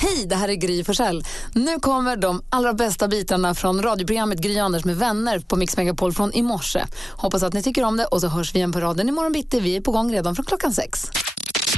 Hej, det här är Gry Forssell. Nu kommer de allra bästa bitarna från radioprogrammet Gry Anders med vänner på Mix Megapol från i morse. Hoppas att ni tycker om det och så hörs vi igen på raden imorgon bitti. Vi är på gång redan från klockan sex.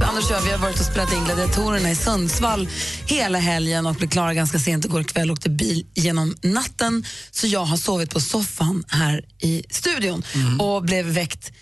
Anders och jag vi har varit och spelat in Gladiatorerna i Sundsvall hela helgen och blev klara ganska sent igår kväll och åkte bil genom natten. Så jag har sovit på soffan här i studion och blev väckt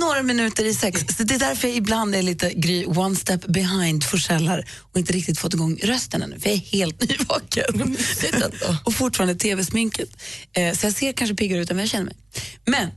några minuter i sex. Så det är därför jag ibland är lite gry one step behind Forsell och inte riktigt fått igång rösten ännu, för jag är helt nyvaken. och fortfarande tv-sminket. Eh, så jag ser kanske piggare ut än vad jag känner mig. Men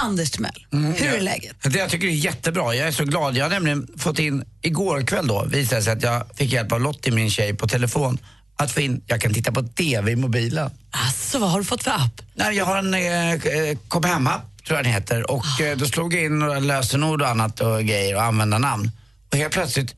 Anders Timell, hur är läget? Det jag tycker det är jättebra. Jag är så glad. Jag har nämligen fått in, igår kväll då, visade sig att jag fick hjälp av Lottie, min tjej, på telefon. Att få in, jag kan titta på TV i mobilen. Alltså, vad har du fått för app? Nej, jag har en eh, eh, kom hemma tror jag den heter. Och eh, då slog jag in några lösenord och annat och grejer och användarnamn. Och helt plötsligt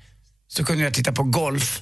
så kunde jag titta på golf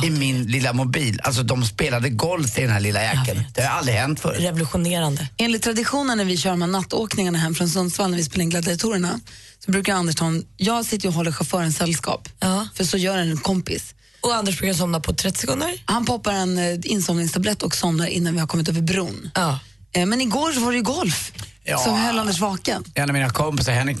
i min lilla mobil. Alltså de spelade golf i den här lilla jäkeln. Det har aldrig hänt förut. Revolutionerande. Enligt traditionen när vi kör här nattåkningarna hem från Sundsvall när vi spelar in Gladiatorerna så brukar Anders ta en, jag sitter och håller chauffören sällskap, Ja. för så gör en kompis. Och Anders brukar somna på 30 sekunder. Han poppar en eh, insomningstablett och somnar innan vi har kommit över bron. Ja. Eh, men igår så var det ju golf Ja. som höll Anders vaken. En av mina kompisar, Henrik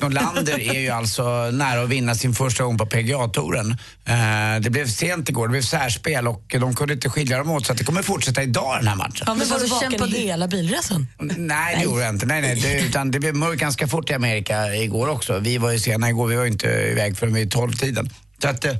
Norlander, är ju alltså nära att vinna sin första gång på PGA-touren. Eh, det blev sent igår, det blev särspel och de kunde inte skilja dem åt så att det kommer fortsätta idag den här matchen. Ja, men var så du vaken kämpade- hela bilresan? Nej, det gjorde jag inte. Nej, nej, det, utan det blev mörkt ganska fort i Amerika igår också. Vi var ju sena igår, vi var ju inte iväg förrän vid tolvtiden. Så att, eh,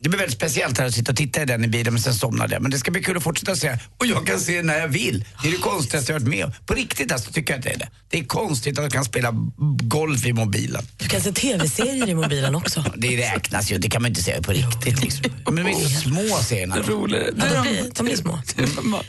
det blev väldigt speciellt här att sitta och titta i den i bilen men sen somnade jag. Men det ska bli kul att fortsätta se. Och jag kan se när jag vill. Det är det konstigaste jag varit med om. På riktigt alltså tycker jag att det är det. Det är konstigt att jag kan spela golf i mobilen. Du kan se tv-serier i mobilen också. Det räknas ju, det kan man inte säga på riktigt. Liksom. Men de är så små serierna. Ja, de, blir, de blir små.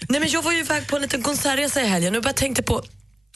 Nej, men jag var ju iväg på en liten konsertresa i helgen och bara tänkte på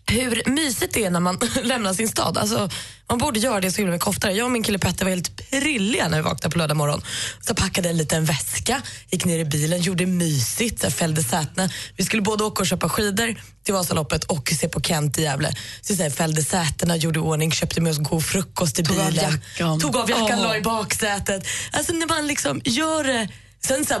hur mysigt det är när man lämnar sin stad. Alltså, man borde göra det så himla mycket oftare. Jag och min kille Petter var helt prilliga när vi vaknade på lördag morgon. Så packade en liten väska, gick ner i bilen, gjorde mysigt, så fällde sätena. Vi skulle både åka och köpa skidor till Vasaloppet och se på Kent i Gävle. Så, så här, fällde sätena, gjorde ordning, köpte med oss god frukost i Tog av bilen. jackan. Tog av jackan, Åh. la i baksätet. Alltså när man liksom gör det Sen så här,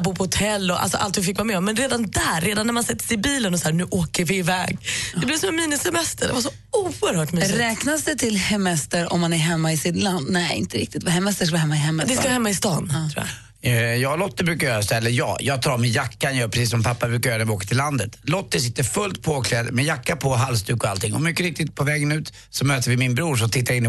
bo på hotell och alltså, allt vi fick vara med om. Men redan där, redan när man sätter sig i bilen och så här, nu åker vi iväg. Det blev som en minisemester. Det var så oerhört mysigt. Räknas det till hemester om man är hemma i sitt land? Nej, inte riktigt. Hemester ska vara hemma i hemmet. Det ska va? hemma i stan, tror jag. Eh, Jag och Lottie brukar göra så, eller ja, jag tar av mig jackan, gör precis som pappa brukar göra när vi åker till landet. Lottie sitter fullt påklädd med jacka på, halsduk och allting. Och mycket riktigt på vägen ut så möter vi min bror som tittar in i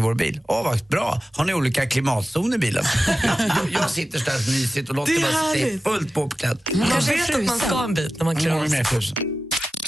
vår bil. Åh vad bra, har ni olika klimatzoner i bilen? jag sitter så där mysigt och Lottie bara sitter fullt påklädd. Man kanske vet att man ska en bit när man klär av sig.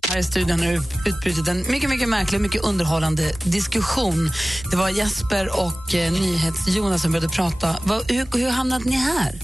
Här i studion har utbrutit en mycket, mycket märklig och mycket underhållande diskussion. Det var Jesper och eh, NyhetsJonas som började prata. Vad, hur, hur hamnade ni här?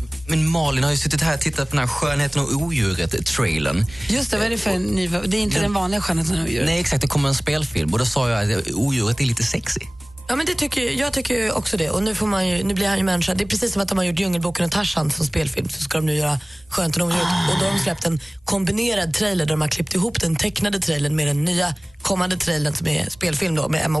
Men Malin har ju suttit här och tittat på den här Skönheten och odjuret-trailern. Just det, vad är det för en ny... Det är inte den vanliga skönheten och odjuret. Nej, exakt. Det kommer en spelfilm och då sa jag att odjuret är lite sexy. Ja, men det tycker, jag tycker också det. Och nu, får man ju, nu blir han ju människa. Det är precis som att de har gjort Djungelboken och Tarzan som spelfilm. Så ska de nu göra Skönheten och odjuret. Och då har de släppt en kombinerad trailer där de har klippt ihop den tecknade trailern med den nya kommande trailern som är spelfilm då, med Emma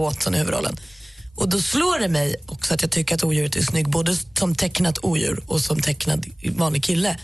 Watson i huvudrollen. Och då slår det mig också att jag tycker att odjuret är snygg både som tecknat odjur och som tecknad vanlig kille.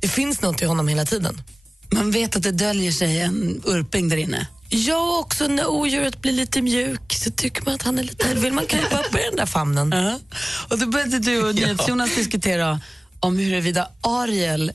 Det finns något i honom hela tiden. Man vet att det döljer sig en urping där inne. Ja, också när odjuret blir lite mjuk så tycker man att han är lite... vill man krypa upp i den där famnen. Och då började du och NyhetsJonas diskutera om huruvida Ariel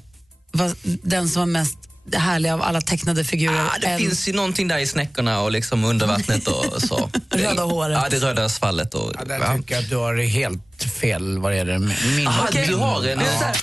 var den som var mest härlig av alla tecknade figurer. Ah, det än- finns ju någonting där i snäckorna och liksom under vattnet och så. Röda håret. Ja, det röda svallet. Och, Ja, där tycker jag att du har helt fel vad det gäller min. Ah, du har en... Ja.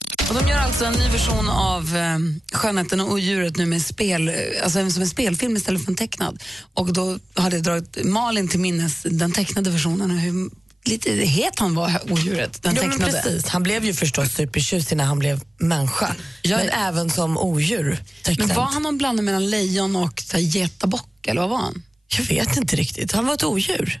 Och de gör alltså en ny version av eh, Skönheten och odjuret nu med spel, eh, alltså som en spelfilm istället för en tecknad. Och då hade jag dragit Malin till minnes den tecknade versionen och hur lite het han var, odjuret, den Ja, men tecknade. precis. Han blev ju förstås supertjusig när han blev människa. Men även som odjur. Men var han någon blandning mellan lejon och getabock, eller vad var han? Jag vet inte riktigt. Han var ett odjur.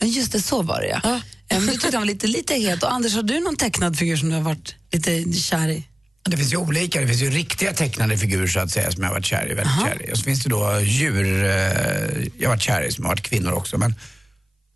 Just det, så var det ja. Ja. Men du tyckte han var lite, lite het. Och Anders, har du någon tecknad figur som du har varit lite kär i? Det finns ju olika. Det finns ju riktiga tecknade figurer så att säga som jag har varit kär i. Väldigt kär i. Och så finns det då djur eh, jag har varit kär i som har varit kvinnor också. Men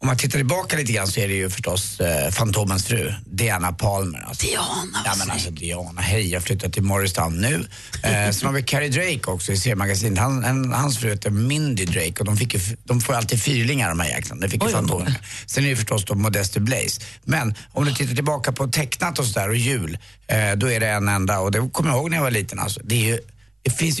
om man tittar tillbaka lite grann så är det ju förstås eh, Fantomens fru, Diana Palmer. Alltså. Diana, Ja men alltså Diana, hej jag flyttar till Morristown nu. Eh, sen har vi Carrie Drake också i seriemagasinet. Han, hans fru heter Mindy Drake och de, fick ju, de får alltid fyrlingar de här jäklarna. Det fick ju Fantomen. Sen är det förstås då Modeste Blaze. Men om du tittar tillbaka på tecknat och sådär och jul, eh, då är det en enda och det kommer jag ihåg när jag var liten alltså. Det, är ju, det finns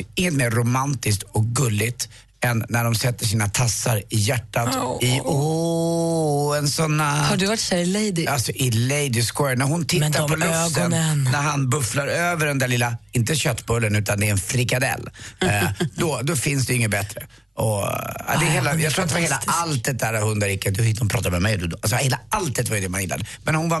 ju inget mer romantiskt och gulligt än när de sätter sina tassar i hjärtat i, åh, en sån. Har du varit kär i Lady? Alltså i Lady Square, när hon tittar på ögonen. när han bufflar över den där lilla, inte köttbullen utan det är en frikadell. Eh, då, då finns det inget bättre. Och, ja, det är hela, hon är jag tror att det var hela alltet där hundar gick, du hit pratade med mig. Du, alltså, hela alltet var ju det man gillade. Men hon var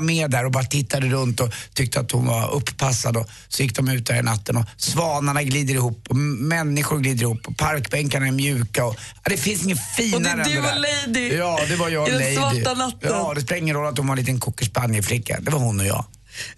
med där och bara tittade runt och tyckte att hon var upppassad och så gick de ut där i natten och svanarna glider ihop och människor glider ihop och parkbänkarna är mjuka och ja, det finns inget finare Och det är än du det och där. Lady. Ja, det var jag I och den Lady. svarta natten. Ja, det spelar ingen roll att hon var en liten cockerspanielflicka. Det var hon och jag.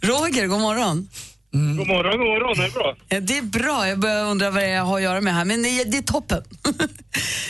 Roger, god morgon. God morgon, god morgon. Det är bra. Ja, Det är bra, jag börjar undra vad jag har att göra med här, men det det är toppen.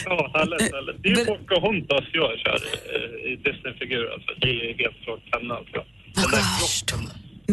Ja, härligt, härligt. Det är Pocahontas jag kör eh, i Disney-figur. Alltså. Det är helt klart henne. Alltså. Den där kroppen.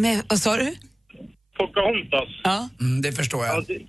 med, vad sa du? Pocahontas. Ja. Mm, det förstår Ja, jag. det,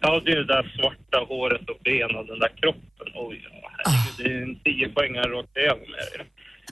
ja, det är det där svarta håret och benen, den där kroppen. Oj, ja, herregud, det är en tio poängare rakt igenom.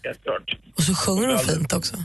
Helt klart. Och så sjunger hon fint också.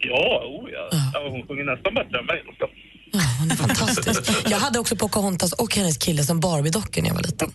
Ja, oh, ja. ja. Hon sjunger nästan bättre än mig. Alltså. Ja, hon är fantastisk. Jag hade också Pocahontas och hennes kille som Barbie-dockor när jag var liten.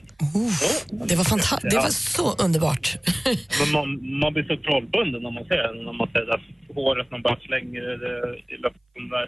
Det var, fanta- det var så underbart. Men man, man blir så trollbunden när man ser henne, när man ser det håret, man bara slänger det i luften där.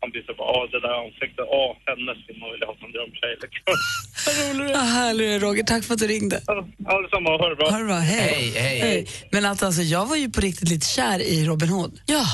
Man blir så bara, ja det där ansiktet, ja henne skulle man vilja ha som drömtjej liksom. Vad härlig du är, Roger. Tack för att du ringde. Ja, detsamma, ha det bra. Ha det bra, hej. Hej, hej. Men att, alltså, jag var ju på riktigt lite kär i Robin Hood. Ja,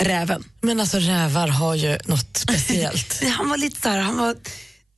Räven. men alltså rävar har ju något speciellt. Han var lite så här, han var,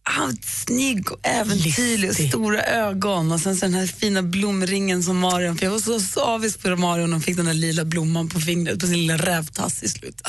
han var snygg och äventyrlig och stora ögon och sen så den här fina blomringen som Marion fick. Jag var så, så avis på Marion när hon fick den där lila blomman på fingret, på sin lilla rävtass i slutet.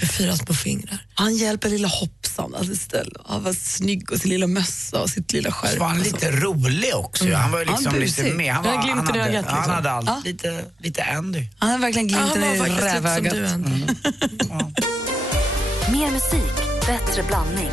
Med fyra små fingrar. Han hjälper lilla hoppsan alltså istället. Han var snygg och sin lilla mössa och sitt lilla skärp. Så var han och så. lite rolig också. Han var ju Han liksom busig. lite med. Han, Han var, han, hade, ögat, liksom. han hade allt. Ja. Lite, lite Andy. Han hade verkligen han glimten var i rävögat. Mer musik, bättre blandning.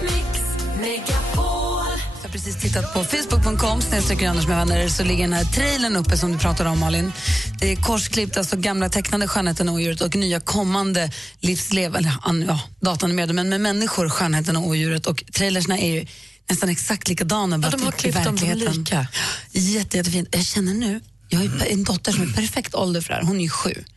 Jag har precis tittat på facebook.com snedstreck Anders med vänner så ligger den här trailern uppe som du pratade om Malin. Det är korsklippt, alltså gamla tecknade Skönheten och odjuret och nya kommande livslev, eller an- ja, datanimerade, men med människor, Skönheten och odjuret och trailersna är ju nästan exakt likadana. bara de har i klippt dem verkligheten. lika. Jätte, jättefint. Jag känner nu, jag har en dotter som är perfekt ålder för det här, hon är ju sju.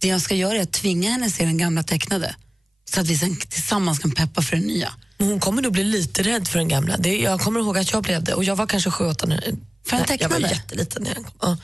Det jag ska göra är att tvinga henne att se den gamla tecknade så att vi sen tillsammans kan peppa för den nya. Men hon kommer nog bli lite rädd för den gamla. Det, jag kommer ihåg att jag blev det och jag var kanske sju, åtta när För en Nej, Jag var tecknade? jätteliten när den kom. Ja.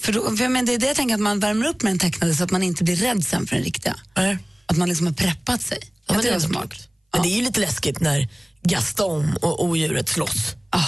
För, då, för jag menar, det är det jag tänker, att man värmer upp med en tecknade så att man inte blir rädd sen för den riktiga. Nej. Att man liksom har preppat sig. Ja, Jag men det är smart. Men det är ju lite läskigt när Gaston och odjuret slåss. Ah,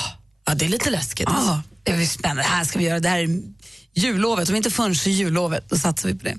Ja, det är lite läskigt. ah, det är spännande. Det här ska vi göra. Det här är jullovet. Om inte förrän så jullovet, då satsar vi på det.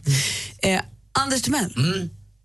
Eh, Anders Timell.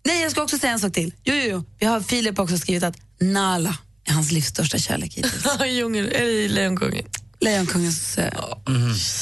Nej, jag ska också säga en sak till. Jo, jo, jo. Vi har Filip också skrivit att Nala är hans livs största kärlek hittills. Eller Lejonkungen. Lejonkungens... Eh,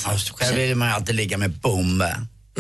Alltså, själv vill man ju alltid ligga med bombe.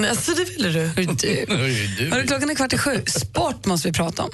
Alltså, det ville du. du. Hörru, klockan är kvart i sju. Sport måste vi prata om.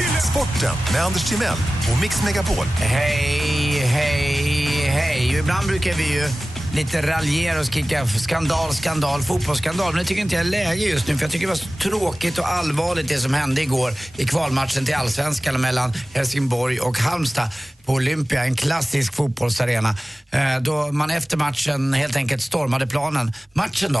Sporten med Anders Timell och Mix Megapol. Hej, hej, hej. Ibland brukar vi ju lite raljera och skrika skandal, skandal, fotbollsskandal. Men det tycker inte jag är läge just nu för jag tycker det var så tråkigt och allvarligt det som hände igår i kvalmatchen till Allsvenskan mellan Helsingborg och Halmstad på Olympia, en klassisk fotbollsarena. Eh, då man efter matchen helt enkelt stormade planen. Matchen då,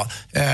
eh,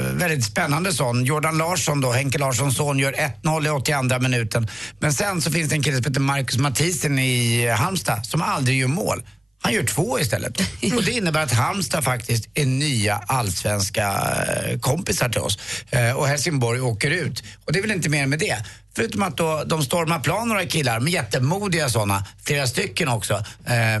väldigt spännande sån. Jordan Larsson då, Henke Larssons son, gör 1-0 i 82 minuten. Men sen så finns det en kille som heter Marcus Mathisen i Halmstad som aldrig gör mål. Han gör två istället. Och det innebär att Halmstad faktiskt är nya allsvenska eh, kompisar till oss. Eh, och Helsingborg åker ut. Och det är väl inte mer med det. Förutom att då, de stormar plan några killar, med jättemodiga sådana, flera stycken också, eh,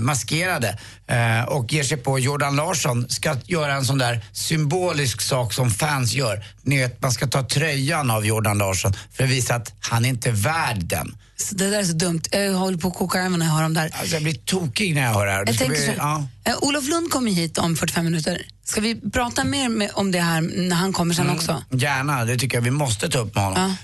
maskerade eh, och ger sig på Jordan Larsson, ska göra en sån där symbolisk sak som fans gör. Ni vet, man ska ta tröjan av Jordan Larsson för att visa att han är inte är värd den. Så det där är så dumt. Jag håller på att koka armen när jag hör dem där. Alltså jag blir tokig när jag hör det här. Det Jag tänker bli- så, ja. eh, Olof Lund kommer hit om 45 minuter. Ska vi prata mer med, om det här när han kommer sen också? Gärna, det tycker jag vi måste ta upp med honom.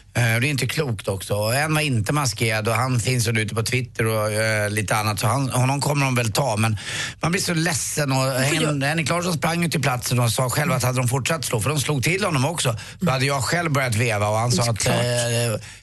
Eh, det är inte klokt också. En var inte maskerad och han finns ute på Twitter och eh, lite annat så han, honom kommer de väl ta. Men man blir så ledsen och Hen- Henrik Larsson sprang ju till platsen och sa själv att hade de fortsatt slå, för de slog till honom också, då hade jag själv börjat veva och han sa att eh,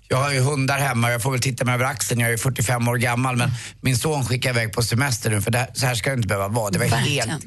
jag har ju hundar hemma, jag får väl titta mig över axeln, jag är 45 år gammal men min son skickar iväg på semester nu för det, så här ska det inte behöva vara. Det var Verkligen. helt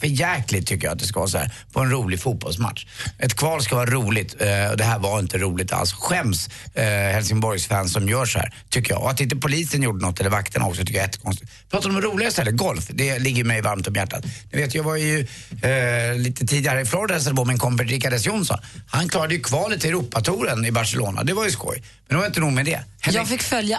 för jäkligt tycker jag att det ska vara så här på en rolig fotbollsmatch. Ett kval ska vara roligt eh, och det här var inte roligt alls. Skäms eh, Helsingborgs fans som gör så här, tycker jag. Och att inte polisen gjorde något, eller vakterna också, tycker jag är jättekonstigt. Pratar om det roliga istället, golf. Det ligger mig varmt om hjärtat. Ni vet, jag var ju eh, lite tidigare i Florida och hälsade på min kompis Rickard S Jonsson. Han klarade ju kvalet till Europatouren i Barcelona. Det var ju skoj. Men det var inte nog med det. Jag fick följa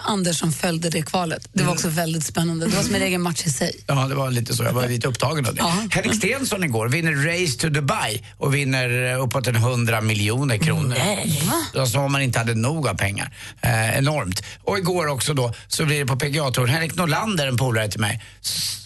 Anders som följde det kvalet. Det var också väldigt spännande. Det var som en egen match i sig. Ja, det var lite så. Jag var lite upptagen av det. Henrik Stenson igår vinner Race to Dubai och vinner eh, uppåt en 100 miljoner kronor. Nej. Ja, Som om man inte hade nog av pengar. Eh, enormt. Och igår också då så blir det på PGA-touren. Henrik Norlander, en polare till mig.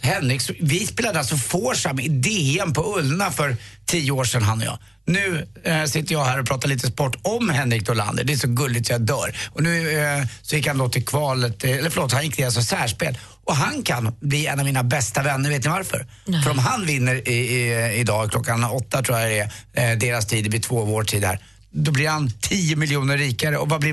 Henrik, vi spelade alltså Foursome i DM på Ullna för tio år sedan han och jag. Nu eh, sitter jag här och pratar lite sport om Henrik Norlander. Det är så gulligt så jag dör. Och nu eh, så gick han då till kvalet, eh, eller förlåt, han gick till alltså särspel. Och han kan bli en av mina bästa vänner, vet ni varför? För om han vinner i, i, idag klockan åtta tror jag det är, eh, deras tid, det blir två vår tid här. Då blir han 10 miljoner rikare och vad blir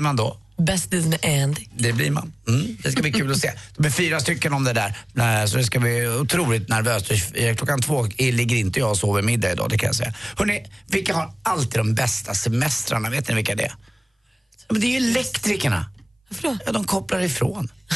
man då? Bästis med Andy. Det blir man. Mm, det ska bli kul att se. De är fyra stycken om det där. Eh, Så det ska bli otroligt nervöst. Eh, Klockan två ligger inte jag och sover middag idag, det kan jag säga. Hörrni, vilka har alltid de bästa semestrarna? Vet ni vilka det är? Men det är ju elektrikerna. Ja, de kopplar ifrån.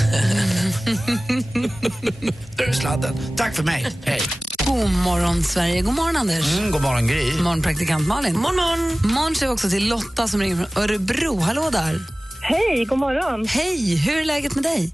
Där är sladden. Tack för mig. Hej. God morgon, Sverige. God morgon, Anders. Mm, god morgon, Gry. God morgon, praktikant Malin. Morgon, morgon. Morgon vi också till Lotta som ringer från Örebro. Hallå där. Hej, god morgon. Hej, hur är läget med dig?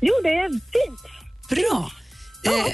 Jo, det är fint. Bra. Eh,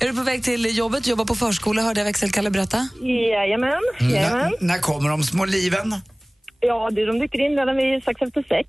är du på väg till jobbet? Jobbar på förskola, hörde jag växelkalle berätta. Jajamän, jajamän. När, när kommer de små liven? Ja, du, de dyker in redan vid strax efter sex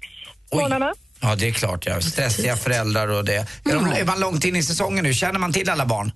på morgnarna. Ja, det är klart. Ja. Stressiga föräldrar och det. Är, de, är man långt in i säsongen nu? Känner man till alla barn?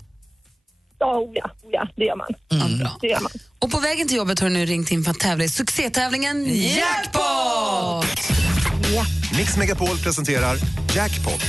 Ja, oh ja, oh ja, det gör man. Det gör man. Och på vägen till jobbet har du nu ringt in för att tävla i succétävlingen Jackpot! Mix Megapol presenterar Jackpot.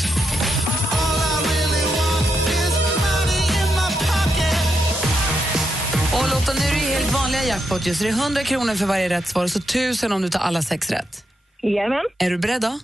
Och Lotta, nu är det helt vanliga jackpot just. Det är 100 kronor för varje rätt svar och så 1000 om du tar alla sex rätt. Jajamän. Är du beredd då?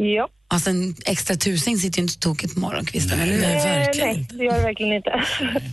Ja. Alltså en extra tusing sitter ju inte tokigt på morgonkvisten, eller hur? Eh, nej, det gör det verkligen inte.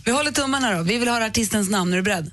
Vi håller tummarna då. Vi vill höra artistens namn. Är du beredd?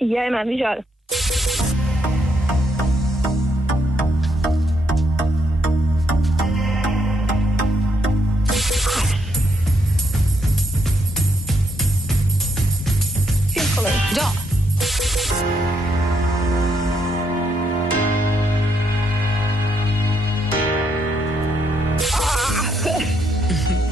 Jajamän, vi kör.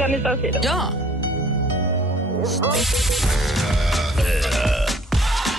Dennis Saucedo. Ja.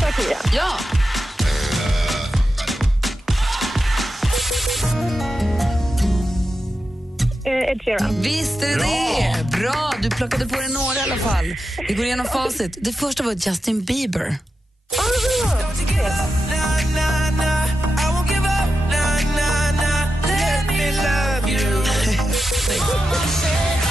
Shakira. Ja. Eh, Ed Sheeran. Visst är det det! Bra! Du plockade på dig några i alla fall. Vi går igenom facit. Det första var Justin Bieber. Phil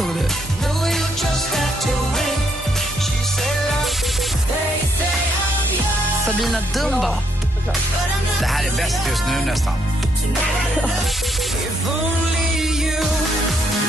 Tog du. Sabina Dumba. Det här är bäst just nu nästan.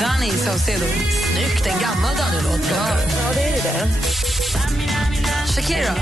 Danny Saucedo. Snyggt, en gammal Danny-låt. Ja. Ja, det är det. Shakira.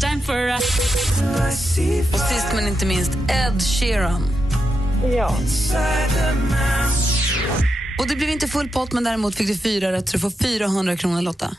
time for a... Och sist men inte minst Ed Sheeran. Ja. Och det blev inte full pott, men däremot fick du fyra rätt, så du får 400 kronor Lotta.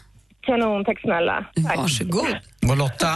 Kanon, tack snälla. Tack. Varsågod. Och Lotta,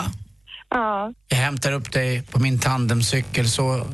Ja. jag hämtar upp dig på min tandemcykel så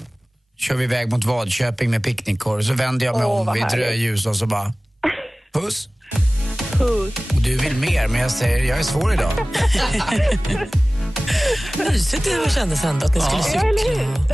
kör vi iväg mot Vadköping med picknickkorg. Så vänder jag mig Åh, om vad vid ett härligt. rödljus och så bara... Puss. Puss. Och du vill mer, men jag säger jag är svår idag. Mysigt det kändes ändå att ni skulle cykla.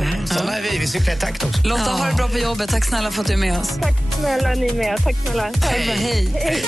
Mm, såna är vi. Vi cyklar i takt också. Lotta, ha det bra på jobbet. Tack snälla för att du är med oss. Tack snälla ni med. Tack snälla. Hej. Hej. Hej.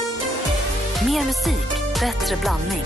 Mer musik, bättre blandning.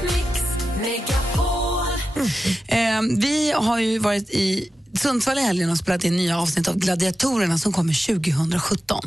Eh, vi har ju varit i Sundsvall i helgen och spelat in nya avsnitt av Gladiatorerna som kommer 2017.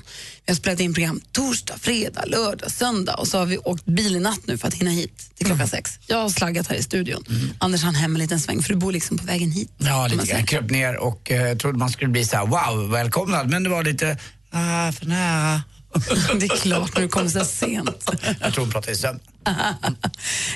Vi har spelat in program torsdag, fredag, lördag, söndag och så har vi åkt bil i natt nu för att hinna hit till klockan sex. Jag har slaggat här i studion. Anders han hem en liten sväng för du bor liksom på vägen hit. Ja, lite grann. Kröp ner och eh, trodde man skulle bli så här, wow, välkomnad. Men det var lite, ah, för nära. Det är klart när du kommer så sent. Jag tror hon pratade i sömn.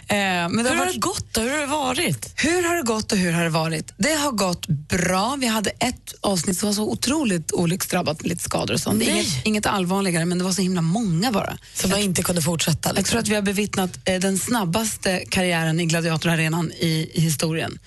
Eh, men det Hur har varit- det gått då? Hur har det varit? Hur har det gått och hur har det varit? Det har gått bra. Vi hade ett avsnitt som var så otroligt olycksdrabbat med lite skador och sånt. Inget, inget allvarligare, men det var så himla många bara. Som man inte kunde fortsätta? Jag Liksom. tror att vi har bevittnat eh, den snabbaste karriären i gladiatorarenan i, i historien.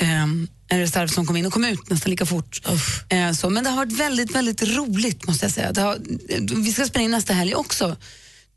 Ehm, en reserv som kom in och kom ut nästan lika fort. Eh, så, men det har varit väldigt, väldigt roligt måste jag säga. Har, eh, vi ska spela in nästa helg också.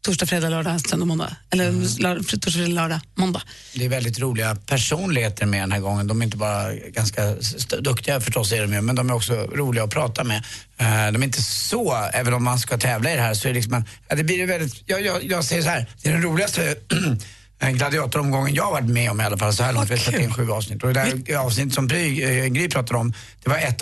Torsdag, fredag, lördag, söndag, måndag. Eller lördag, torsdag, fredag, lördag, måndag. Det är väldigt roliga personligheter med den här gången. De är inte bara ganska duktiga förstås är de ju, men de är också roliga att prata med. Eh, de är inte så, även om man ska tävla i det här så är det liksom en, ja, det blir väldigt, jag, jag, jag säger så här, det är den roligaste gladiatoromgången jag varit med om i alla fall så här långt. Vi har in sju avsnitt. Och det där avsnitt som eh, Gry pratade om, det var ett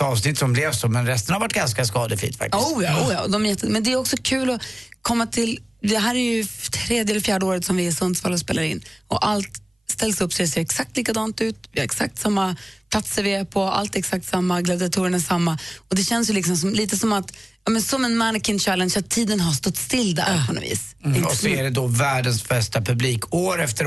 avsnitt som blev så, men resten har varit ganska skadefritt faktiskt. Oh ja, oh ja. De är jätte... Men det är också kul att komma till... Det här är ju tredje eller fjärde året som vi är i Sundsvall och spelar in. Och allt ställs upp så det ser exakt likadant ut. Vi har exakt samma platser vi är på, allt är exakt samma, gladiatorerna är samma. Och det känns ju liksom som, lite som att, ja, men som en mannequin challenge, att tiden har stått still där på något vis. Mm, och så är det då världens bästa publik. År efter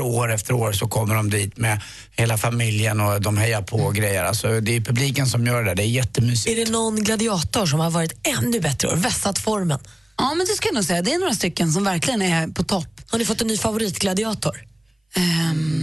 år efter år så kommer de dit med hela familjen och de hejar på och grejer. Alltså, det är publiken som gör det, det är jättemysigt. Är det någon gladiator som har varit ännu bättre och vässat formen? Ja, men det ska jag nog säga. Det är några stycken som verkligen är på topp. Har ni fått en ny favoritgladiator?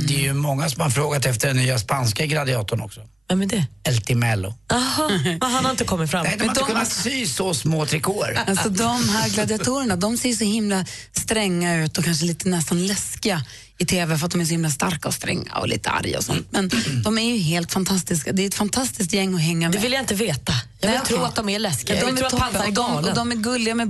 Det är ju många som har frågat efter den nya spanska gladiatorn också. Vem är det? El Timello. Jaha, men han har inte kommit fram. Nej, de har inte de- kunnat sy så små trikåer. Alltså de här gladiatorerna, de ser så himla stränga ut och kanske lite nästan läskiga i TV för att de är så himla starka och stränga och lite arga och sånt. Men de är ju helt fantastiska. Det är ett fantastiskt gäng att hänga med. Det vill jag inte veta. Jag vill Nej, tro okej. att de är läskiga. Ja, de är att toppen. och de, och de är gulliga med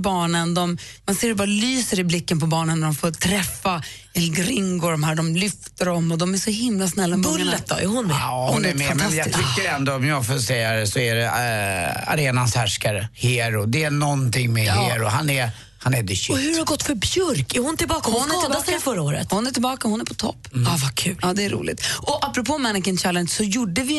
barnen. De, man ser det bara lyser i blicken på barnen när de får träffa El Gringo. De, här, de lyfter dem och de är så himla snälla. Bullet då, är hon med? Ja, hon är med, men jag tycker ändå, om jag får säga det, så är det äh, arenans härskare, Hero. Det är någonting med Ja. Hero. Han är, han är the shit. Och hur har det gått för Björk? Är hon tillbaka? Hon, Hon är skadade tillbaka. sig förra året. Hon är tillbaka, hon är på topp. Ja, vad kul. Ja, det är roligt. Och apropå Mannequin Challenge så gjorde vi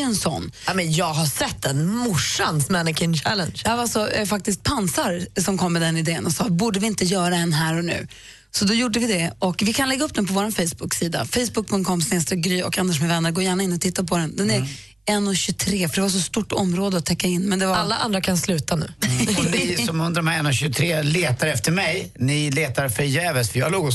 en sån. Ja, men jag har sett den, morsans mannequin challenge. Det var så, eh, faktiskt Pansar som kom med den idén och sa, borde vi inte göra en här och nu? Så då gjorde vi det och vi kan lägga upp den på vår Facebook-sida. Facebook.com Gry och Anders med vänner. Gå gärna in och titta på den. Den är 1,23 för det var så stort område att täcka in. Men det var... Alla andra kan sluta nu. Och ni som under de här 1,23 letar efter mig, ni letar förgäves för jag låg och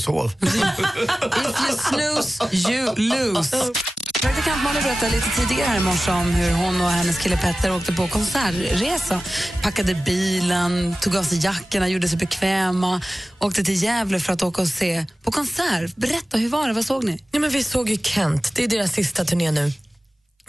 sov. If you snooze, you lose. Praktikant Malin berättade lite tidigare här i morse om hur hon och hennes kille Petter åkte på konsertresa. Packade bilen, tog av sig jackorna, gjorde sig bekväma. Åkte till Gävle för att åka och se på konsert. Berätta, hur var det? Vad såg ni? Ja, men vi såg ju Kent, det är deras sista turné nu.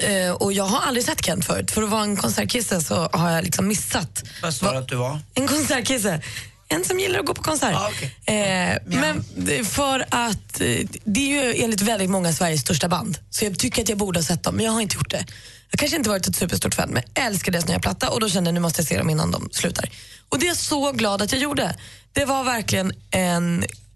Eh, och jag har aldrig sett Kent förut. För att vara en konsertkisse så har jag liksom missat. Vad sa du att du var? En konsertkisse. En som gillar att gå på konsert. Ah, eh, men det- för att eh, det är ju enligt väldigt många Sveriges största band. Så jag tycker att jag borde ha sett dem, men jag har inte gjort det. Jag kanske inte varit ett superstort fan, men jag älskar deras nya platta och då kände jag nu måste jag se dem innan de slutar. Och det är jag så glad att jag gjorde. Det var verkligen en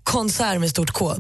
konsert med stort K.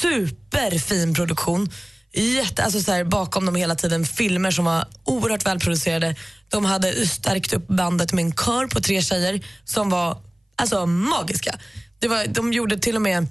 Superfin produktion. Jätte, alltså så här, bakom dem hela tiden filmer som var oerhört välproducerade. De hade stärkt upp bandet med en kör på tre tjejer som var alltså, magiska. Det var, de gjorde till och med,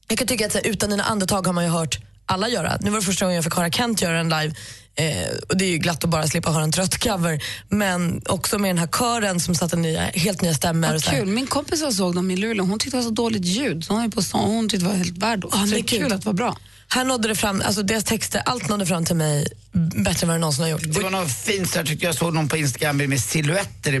jag kan tycka att så här, utan dina andetag har man ju hört alla göra. Nu var det första gången jag fick höra Kent göra en live Eh, och det är ju glatt att bara slippa höra en trött cover. Men också med den här kören som satte nya, helt nya stämmor. Här. kul. Min kompis jag såg dem i Luleå, hon tyckte det var så dåligt ljud. Så hon, är på sång, hon tyckte det var helt värd. Ja, så det är kul att det var bra. Här nådde det fram, alltså deras texter, allt nådde fram till mig bättre än vad det någonsin har gjort. Det var något fint, jag tyckte jag såg någon på Instagram med silhuetter i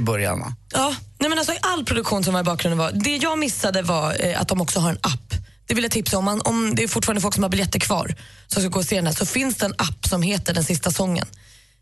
början. Va? Ja, nej men alltså all produktion som var i bakgrunden var, det jag missade var eh, att de också har en app. Det vill jag tipsa om. Man, om det är fortfarande folk som har biljetter kvar som ska gå och se den här, så finns det en app som heter Den sista sången.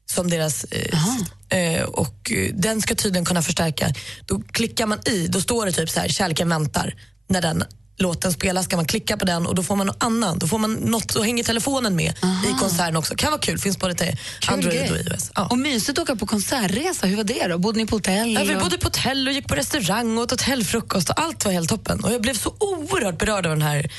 Som deras, eh, eh, och eh, den ska tydligen kunna förstärka. Då klickar man i, då står det typ så här, kärleken väntar. När den låten spelas ska man klicka på den och då får man något annat. Då får man något, så hänger telefonen med i konserten också. Kan vara kul, finns både till Kul Android grej. och iOS. Ja. Och mysigt att åka på konsertresa. Hur var det då? Bodde ni på hotell? Ja, vi och- bodde på hotell och gick på restaurang och åt hotellfrukost och allt var helt toppen. Och jag blev så oerhört berörd av den här...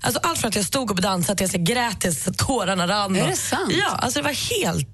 Alltså allt från att jag stod och dansade till att jag grät tills tårarna rann. Är det sant? Ja, alltså det var helt,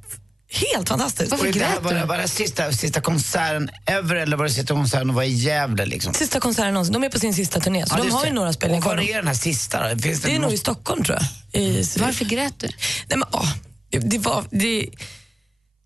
helt fantastiskt. Och det här, var, det, var det sista, sista konserten ever eller var det sista konserten och var i Gävle? Liksom? Sista konserten någonsin. De är på sin sista turné, så Ja, de har ju det. några spelningar Och var kvar. är den här sista då? Finns Det är nog i Stockholm tror jag. I, Varför grät du? Nej, men, åh, det var... Det,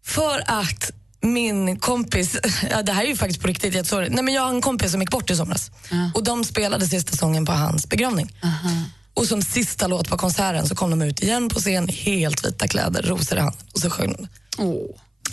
för att min kompis, ja, det här är ju faktiskt på riktigt, jag, sorry. Nej, men jag har en kompis som gick bort i somras och de spelade sista sången på hans begravning. Och som sista låt på konserten så kom de ut igen på scen i helt vita kläder, rosor i handen och så sjöng de.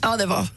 Ja, det var,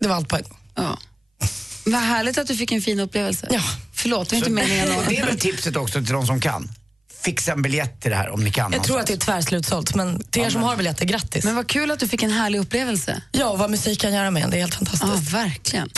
det var allt på en gång. Ja. Vad härligt att du fick en fin upplevelse. Ja. Förlåt, det var inte meningen det är väl tipset också till de som kan. Fixa en biljett till det här om ni kan. Jag tror att det är tvärslutsålt, men till er som har biljetter, grattis. Men vad kul att du fick en härlig upplevelse. Ja, och vad musik kan göra med en, det är helt Ja, fantastiskt. verkligen.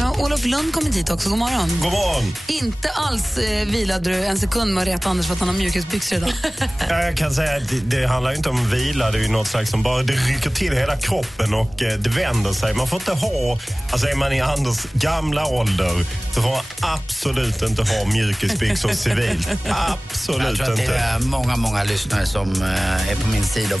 Men har Olof Lund kommit hit också. God morgon. God morgon. Inte alls eh, vilade du en sekund med att reta Anders för att han har mjukisbyxor idag. Ja, jag kan säga att det, det handlar inte om vila, det är ju något slags som bara det rycker till hela kroppen och eh, det vänder sig. Man får inte ha, alltså är man i Anders gamla ålder så får man absolut inte ha mjukisbyxor civilt. Jag Absolut tror att det inte. är många, många lyssnare som eh, är på min sida och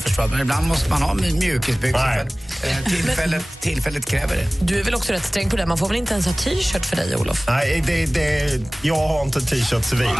förstår. Men ibland måste man ha mjukisbyxor för Nej. att eh, tillfället, tillfället kräver det. Du är väl också rätt sträng på det, man får väl inte ens ha t-shirt för dig, Olof? Nej, det, det, jag har inte t-shirt civilt.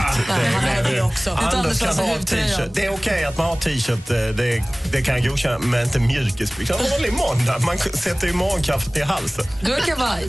Det också. Utan Anders kan ha t-shirt. Det är okej att man har t-shirt, eh, det, det kan jag godkänna, men inte mjukisbyxor. En vanlig måndag, man sätter ju morgonkaffet i halsen. Du har kavaj.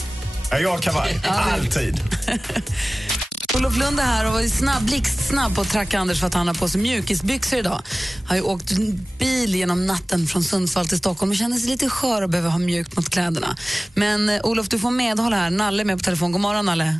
Ja, jag har kavaj, alltid. Olof Lund är här och var snabb, blixtsnabb på att tracka Anders för att han har på sig mjukisbyxor idag. Har ju åkt bil genom natten från Sundsvall till Stockholm och känner sig lite skör och behöver ha mjukt mot kläderna. Men eh, Olof, du får medhåll här. Nalle är med på telefon. God morgon, Nalle.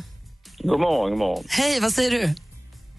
God morgon, god morgon. Hej, vad säger du?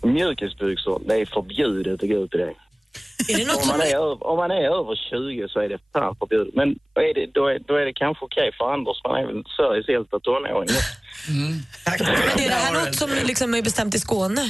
Mjukisbyxor, det är förbjudet att gå ut i det. Om man är, över, om man är över 20 så är det fan förbjudet. Men är det, då, är, då är det kanske okej för Anders, för han är väl Sveriges äldsta tonåring. Tack. Men är det här något som liksom är bestämt i Skåne?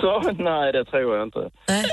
Sa Nej, det tror jag inte. Nej.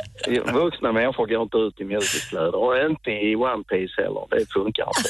Vuxna människor går inte ut i mjukiskläder och inte i One Piece heller. Det funkar inte.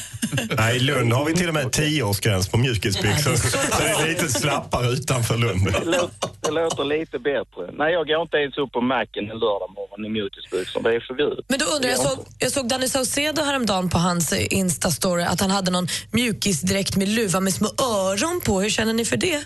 Nej, I Lund har vi till och med 10-årsgräns på mjukisbyxor. Så det är lite slappare utanför Lund. Det låter, det låter lite bättre. Nej, jag går inte ens upp på macken en lördag morgon i mjukisbyxor. Det är förbjudet. Men då undrar jag, jag såg, jag såg Danny Saucedo häromdagen på hans eh, Insta-story att han hade någon mjukisdräkt med luva med små öron på. Hur känner ni för det?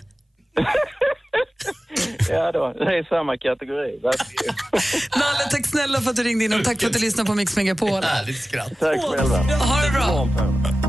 Ja då, det är samma kategori. Nalle, tack snälla för att du ringde in och tack för att du lyssnade på Mix Megapol. Härligt skratt. Tack själva. Ha det bra.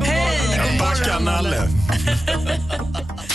Hej! God Backa morgon, Nalle.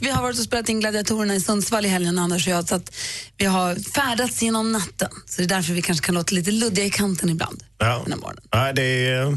Vi har varit och spelat in Gladiatorerna i Sundsvall i helgen, Anders och jag, så att vi har färdats genom natten. Så det är därför vi kanske kan låta lite luddiga i kanten ibland. Ja. Den här morgonen. Nej, det är eh,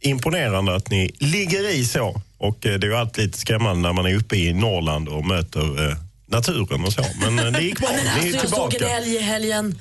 imponerande att ni ligger i så. Och eh, det är ju alltid lite skrämmande när man är uppe i Norrland och möter eh, naturen och så. Men det gick bra. Men Ni är alltså, jag såg en älg i helgen.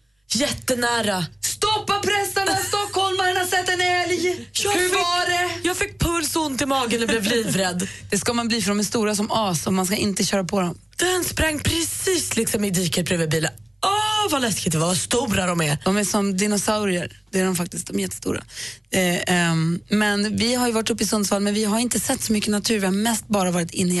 Jättenära. Stoppa pressarna! Stockholmaren har sett en älg! Jag Hur fick, var det? Jag fick puls och ont i magen och blev livrädd. Det ska man bli för de är stora som as och man ska inte köra på dem. Den sprang precis liksom i diket bredvid bilen. Åh, vad läskigt det var. Vad stora de är. De är som dinosaurier. Det är de faktiskt. De är jättestora. Eh, ehm, men vi har ju varit uppe i Sundsvall men vi har inte sett så mycket natur. Vi har mest bara varit inne i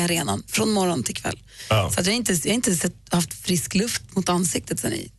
arenan från morgon till kväll. Ja. Så att jag har inte, jag har inte sett, haft frisk luft mot ansiktet sen i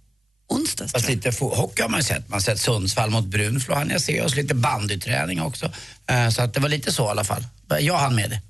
onsdags. Fast lite hockey har man sett. Man har sett Sundsvall mot Brunflo hann jag se. Och så lite bandyträning också. Eh, Så att det var lite så i alla fall. Jag hann med det.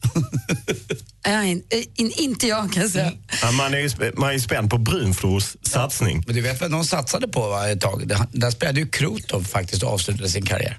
Äh, in, eh, in, inte jag kan jag säga. Ja, man, är ju, man är ju spänd på Brunflos satsning. Men du vet vad de satsade på va, ett tag? Det- Där spelade ju Krutov faktiskt och avslutade sin karriär.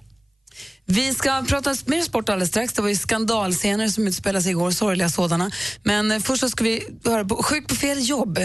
Vi ska prata mer sport alldeles strax. Det var ju skandalscener som utspelade sig igår, sorgliga sådana. Men eh, först så ska vi höra på Sjuk på fel jobb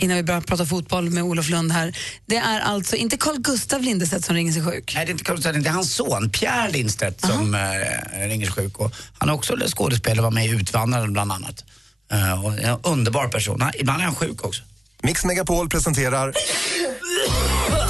innan vi börjar prata fotboll med Olof Lund här. Det är alltså inte Carl Gustav Lindestedt som ringer sig sjuk. Nej, det är inte Carl Lindstedt, det är hans son Pierre Lindstedt som eh, ringer sig sjuk. Och han är också skådespelare, var med i Utvandraren bland annat. Eh, och en underbar person. Han, ibland är han sjuk också. Mix Megapol presenterar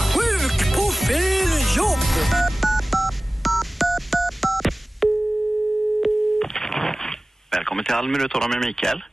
Välkommen till Almy, du talar med Mikael.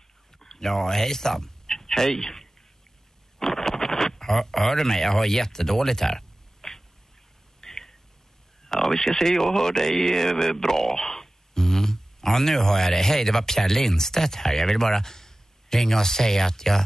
Ja, hejsan. Hej. Hör, hör du mig? Jag har jättedåligt här. Ja, vi ska se, jag hör dig eh, bra. Ja, nu har jag det. Hej, det var Pierre Lindstedt här. Jag vill bara ringa och säga att jag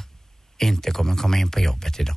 inte kommer komma in på jobbet idag.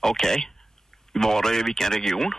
Okej. Var i vilken region?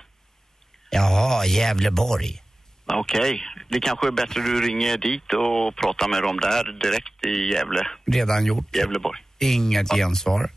Jaha, Gävleborg. Okej. Det kanske är bättre du ringer dit och pratar med dem där direkt i Gävle. Redan gjort. Gävleborg. Inget gensvar.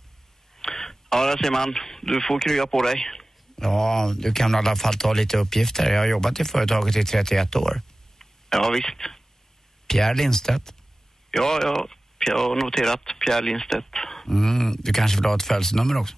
Ja, där ser man. Du får krya på dig. Ja, du kan i alla fall ta lite uppgifter. Jag har jobbat i företaget i 31 år. Ja, visst. Pierre Lindstedt. Ja, ja. Jag har noterat Pierre Lindstedt. Mm, du kanske vill ha ett födelsenummer också?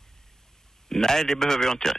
Nej, det behöver jag inte.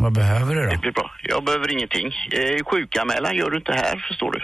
Vad behöver du Det då? blir bra. Jag behöver ingenting. Eh, sjukanmälan gör du inte här, förstår du.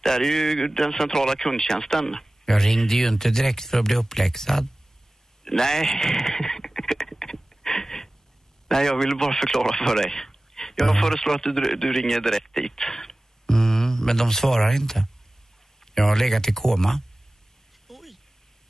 Det här är ju den centrala kundtjänsten. Jag ringde ju inte direkt för att bli uppläxad. Nej. Nej, jag vill bara förklara för dig. Jag föreslår att du, du ringer direkt dit. Mm, men de svarar inte. Jag har legat i koma.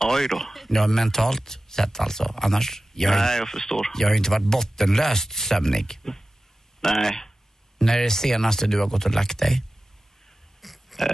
Oj då. Ja, mentalt sett alltså. Annars, jag, Nej, jag förstår. jag har ju inte varit bottenlöst sömnig. Nej. När är det senaste du har gått och lagt dig? Eh,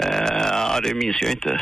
ja, det minns jag inte.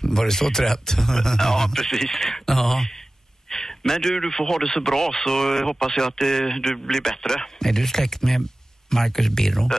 Var det så trött? Ja, precis. ja. Men du, du får ha det så bra så hoppas jag att det, du blir bättre. Är du släkt med Marcus Birro?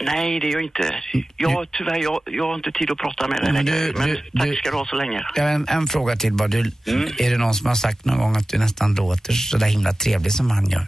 Nej, det är jag inte. Jag, tyvärr, jag, jag har inte tid att prata med dig Men längre. du- Men du- tack du- ska du ha så länge. Ja, en, en fråga till bara. Du, Är det någon som har sagt någon gång att du nästan låter så där himla trevlig som han gör?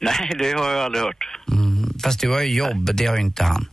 Nej, det har jag aldrig hört. Mm. Fast du har ju jobb, det har ju inte han.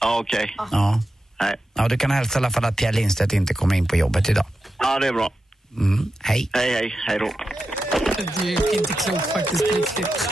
Ja, okej. Ja. Nej. Ja, du kan hälsa i alla fall att Pierre Lindstedt inte kommer in på jobbet idag. Ja, det är bra. Mm. Hej. Hej, hej. Hej då. Du är inte klok faktiskt riktigt.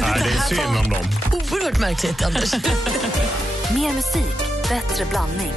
Nej, det är synd om dem. Oerhört märkligt, Anders. Mer musik, bättre blandning.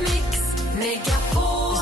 I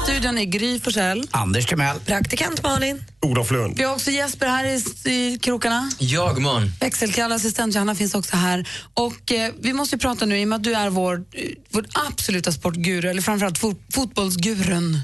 studion är Gry Forssell. Anders Timell. Praktikant Malin. Olof Lund. Vi har också Jesper här i, i krokarna. Jag man. Växelkalle, assistent Johanna finns också här. Och eh, Vi måste ju prata nu, i och med att du är vår, eh, vår absoluta sportguru, eller framförallt fot, fotbollsgurun,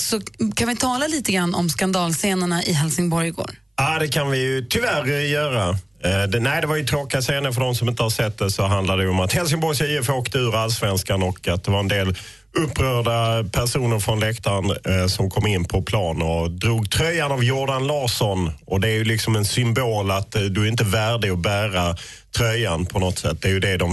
så kan vi tala lite grann om skandalscenerna i Helsingborg igår? Ja, det kan vi ju tyvärr eh, göra. Eh, det, nej, det var ju tråkiga scener. För de som inte har sett det så handlade det om att Helsingborgs IF åkte ur allsvenskan och att det var en del upprörda personer från läktaren eh, som kom in på plan och drog tröjan av Jordan Larsson. Och det är ju liksom en symbol att eh, du är inte värdig att bära tröjan på något sätt. Det är ju det de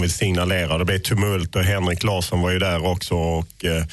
vill signalera. Det blev tumult och Henrik Larsson var ju där också. Och, eh,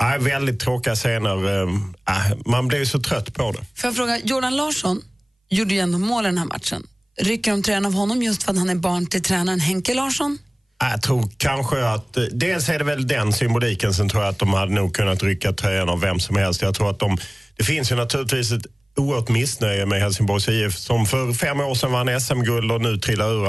nej, väldigt tråkiga scener. Eh, äh, man ju så trött på det. Får jag fråga, Jordan Larsson gjorde ju ändå mål i den här matchen. Rycker de tröjan av honom just för att han är barn till tränaren Henke Larsson? Jag tror kanske att, eh, dels är det väl den symboliken, sen tror jag att de hade nog kunnat rycka tröjan av vem som helst. Jag tror att de, det finns ju naturligtvis ett oerhört missnöje med Helsingborgs IF som för fem år sedan vann SM-guld och nu trillar ur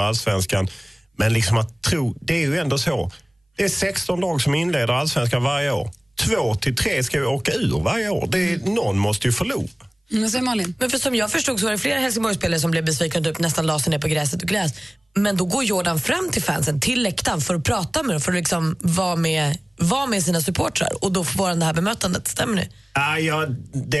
allsvenskan. Men liksom att tro, det är ju ändå så. Det är 16 lag som inleder allsvenskan varje år. Två till tre ska ju åka ur varje år. Det är, någon måste ju förlora. Mm, säger Malin. Men för som jag förstod så var det flera Helsingborgsspelare som blev besvikna och typ nästan la sig ner på gräset och gräs. Men då går Jordan fram till fansen, till läktaren för att prata med dem, för att liksom vara med, vara med sina supportrar och då får han det här bemötandet. Stämmer det? Ja, ja, det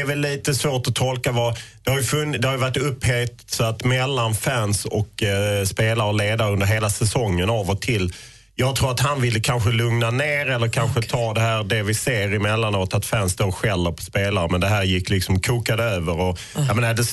är väl lite svårt att tolka vad... Det har ju, funn, det har ju varit upphetsat mellan fans och eh, spelare och ledare under hela säsongen av och till. Jag tror att han ville kanske lugna ner eller kanske ta det här det vi ser emellanåt att fans står och skäller på spelare men det här gick liksom kokade över. Och, jag menar, det,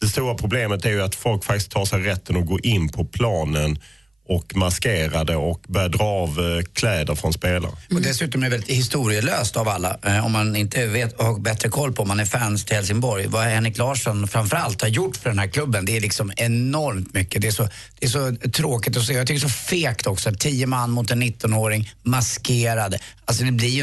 det stora problemet är ju att folk faktiskt tar sig rätten att gå in på planen och maskerade och började dra av eh, kläder från spelare. Och dessutom är det väldigt historielöst av alla. Eh, om man inte vet, har bättre koll på, om man är fans till Helsingborg, vad Henrik Larsson framförallt har gjort för den här klubben, det är liksom enormt mycket. Det är så, det är så tråkigt att se. Jag tycker det är så fegt också. Tio man mot en 19-åring, maskerade. Alltså det blir ju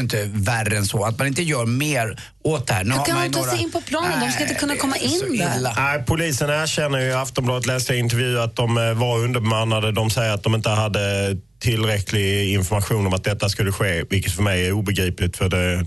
inte värre än så. Att man inte gör mer åt det här. Nu kan man man ju ta några- sig in på planen? De ska inte kunna komma in där. Nej, polisen erkänner ju, i Aftonbladet läste jag intervju att de eh, var underbemannade. De säger att de inte hade tillräcklig information om att detta skulle ske, vilket för mig är obegripligt. För det,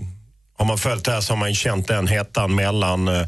har man följt det här så har man ju känt den hettan mellan eh,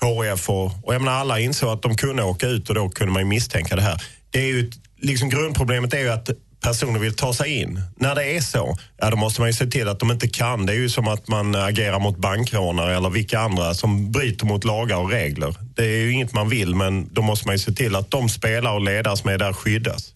HF och, och jag menar, alla insåg att de kunde åka ut och då kunde man ju misstänka det här. Det är ju, ett- liksom grundproblemet är ju att personer vill ta sig in. När det är så, ja, då måste man ju se till att de inte kan. Det är ju som att man agerar mot bankrånare eller vilka andra som bryter mot lagar och regler. Det är ju inget man vill, men då måste man ju se till att de spelare och ledare som är där skyddas.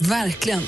Verkligen.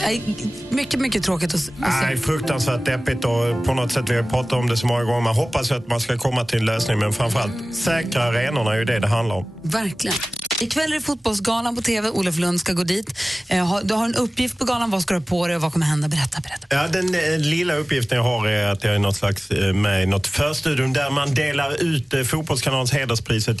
Nej, Mycket, mycket tråkigt att, att. Nej, fruktansvärt deppigt och på något sätt, vi har pratat om det så många gånger, man hoppas att man ska komma till en lösning men framförallt säkra arenorna är ju det det handlar om. Verkligen. Ikväll är det fotbollsgalan på TV. Olof Lund ska gå dit. Eh, du har en uppgift på galan. Vad ska du ha på dig och vad kommer hända? Berätta, berätta. Ja, den eh, lilla uppgiften jag har är att jag är något slags, eh, med i något förstudium där man delar ut Fotbollskanalens hederspris, ett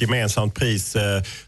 gemensamt pris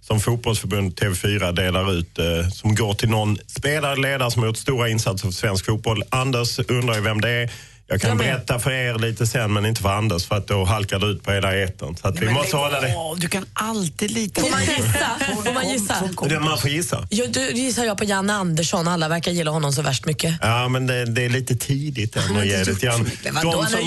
som Fotbollsförbundet TV4 delar ut som går till någon spelare, ledare som har gjort stora insatser för svensk fotboll. Anders undrar ju vem det är. Jag kan Jag med. berätta för er lite sen men inte för Anders för att då halkar det ut på hela etern. Så att vi Men måste hålla det. Du kan alltid lita Får man gissa? Får man gissa? Det man får gissa. Ja, du gissar jag på Janne Andersson. Alla verkar gilla honom så värst mycket. Ja, men det, det är lite tidigt än att ge det till. Vadå, han har som-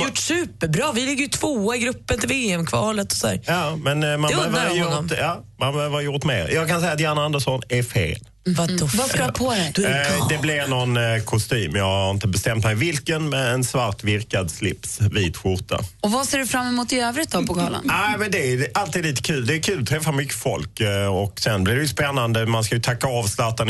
gjort superbra. Vi ligger ju tvåa i gruppen till VM-kvalet och så här. Ja, men eh, man behöver, gjort, ja, man behöver ha gjort mer. Jag kan säga att Jan Andersson är fel. Vadå? Vad ska du ha på dig? Eh, det blir någon eh, kostym. Jag har inte bestämt mig vilken, med en svart virkad slips, vit skjorta. Och vad ser du fram emot i övrigt då på galan? Nej, men det är alltid lite kul. Det är kul att träffa mycket folk. eh, Och sen blir det ju spännande. Man ska ju tacka av Zlatan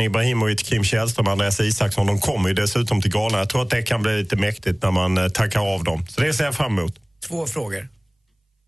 Ibrahimovic, Kim Källström och Andreas Isaksson. De kommer ju dessutom till galan. Jag tror att det kan bli lite mäktigt när man eh, tackar av dem. Så det ser jag fram emot. Två frågor.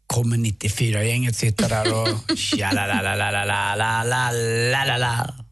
Kommer 94-gänget sitta där och tja-la-la-la-la-la-la-la-la-la-la? Det kan,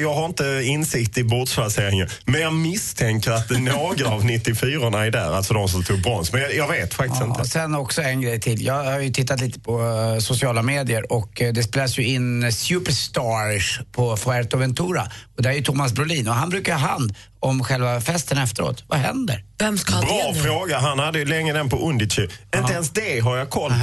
jag har inte insikt i bordsplaceringen, men jag misstänker att några av 94 är där, alltså de som tog brons. Men jag, jag vet faktiskt Ja, inte. sen också en grej till. Jag har ju tittat lite på eh, sociala medier och eh, det spelas ju in Superstars på Fuerteventura. Och där är ju Thomas Brolin och han brukar ha hand om själva festen efteråt. Vad händer? Vem ska ha Bra det nu? fråga. Han hade ju länge den på Undici. Inte ens det har jag koll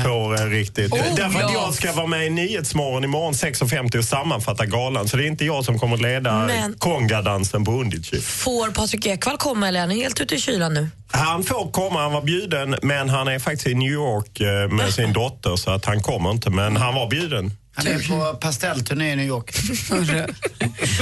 på eh, riktigt. Oh, Därför att ja. jag ska vara med i Nyhetsmorgon imorgon 6.50 och sammanfatta galan. Så det är inte jag som kommer att leda Men- kongadansen på Undici. Får Patrik Ekwall komma eller är han helt ute i kylan nu? Han får komma, han var bjuden, men han är faktiskt i New York eh, med sin dotter så att han kommer inte. Men han var bjuden. Han är på pastellturné i New York.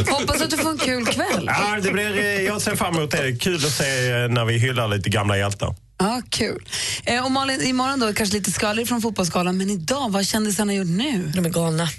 Hoppas att du får en kul kväll. Ja, det blir, eh, jag ser fram emot det. Kul att se eh, när vi hyllar lite gamla hjältar. Ja, kul. Eh, och Malin, imorgon då kanske lite skvallrigt från fotbollsgalan, men idag, vad kändisarna gjort nu? De är galna.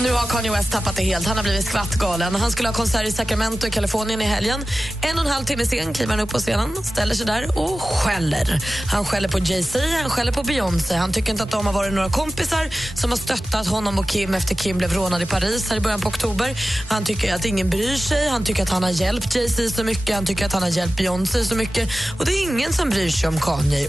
Nu har Kanye West tappat det helt. Han har blivit skvattgalen. Han skulle ha konsert i Sacramento i Kalifornien i helgen. En och en halv timme sen kliver han upp på scenen, ställer sig där och skäller. Han skäller på Jay-Z, han skäller på Beyoncé. Han tycker inte att de har varit några kompisar som har stöttat honom och Kim efter Kim blev rånad i Paris här i början på oktober. Han tycker att ingen bryr sig. Han tycker att han har hjälpt Jay-Z så mycket. Han tycker att han har hjälpt Beyoncé så mycket. Och det är ingen som bryr sig om Kanye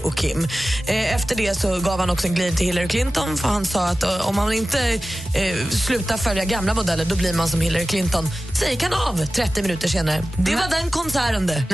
och Kim. Eh, efter det så gav han också en glid till Hillary Clinton för han sa att eh, om man inte eh, slutar följa gamla modeller då blir man som Hillary Clinton. Så gick han av 30 minuter senare. Det var den konserten det.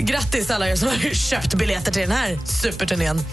Grattis alla er som har köpt biljetter till den här superturnén.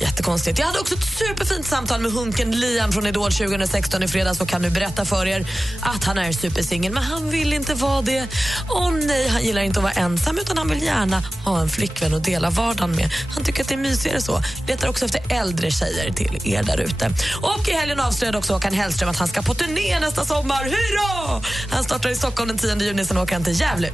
Jättekonstigt. Jag hade också ett superfint samtal med hunken Liam från Idol 2016 i fredags och kan nu berätta för er att han är supersingel men han vill inte vara det. Åh nej, han gillar inte att vara ensam utan han vill gärna ha en flickvän att dela vardagen med. Han tycker att det är mysigare så. Letar också efter äldre tjejer till er där ute. Och i helgen avslöjade också Håkan Hellström att han ska på turné nästa sommar. Hurra! Han startar i Stockholm den 10 juni, sen åker han till Gävle,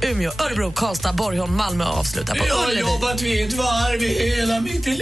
Umeå, Örebro, Karlstad, Borgholm, Malmö och avslutar på Jag har Ullevi. jobbat vid ett varv i hela mitt liv.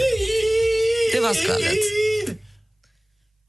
Det var skvallret.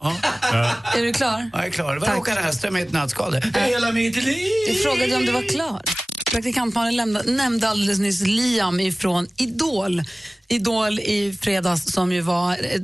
Är du klar? Jag är klar. Det var Tack. Håkan Hellström i ett nötskal. det. Hela mitt liv. Jag frågade om du var klar. Praktikant Malin lämna, nämnde alldeles nyss Liam ifrån Idol. Idol i fredags som ju var ett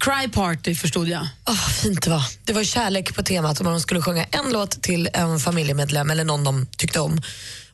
cry party förstod jag. Oh, fint det var. Det var kärlek på temat och man skulle sjunga en låt till en familjemedlem eller någon de tyckte om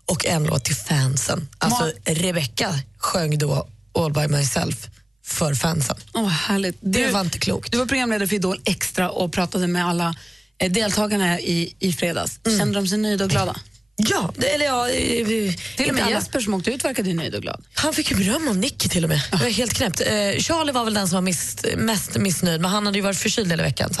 och en låt till fansen. Alltså Rebecca sjöng då All by myself för fansen. Oh, härligt. Det Du- var inte klokt. Du var programledare för Idol Extra och pratade med alla eh, deltagarna i, i fredags. Kände de sig nöjda och glada? Ja, det, eller ja... eh, Till och med alla. Jesper som åkte ut verkade ju nöjd och glad. Han fick ju beröm av Nicky till och med. Det var helt knäppt. Eh, Charlie var väl den som var miss, mest missnöjd, men han hade ju varit förkyld hela veckan så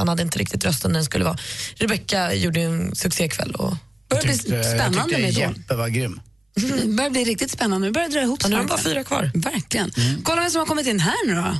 han hade inte riktigt rösten den skulle vara. Rebecca gjorde ju en succékväll. Och... börjar bli jag spännande tyckte med Idol. Jeppe var grym. Det börjar bli riktigt spännande. Nu börjar det dra ihop sig. nu är de bara fyra kvar. Verkligen. Kolla vem som har kommit in här nu då.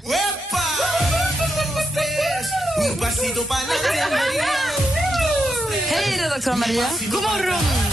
Hej redaktör Maria. God morgon.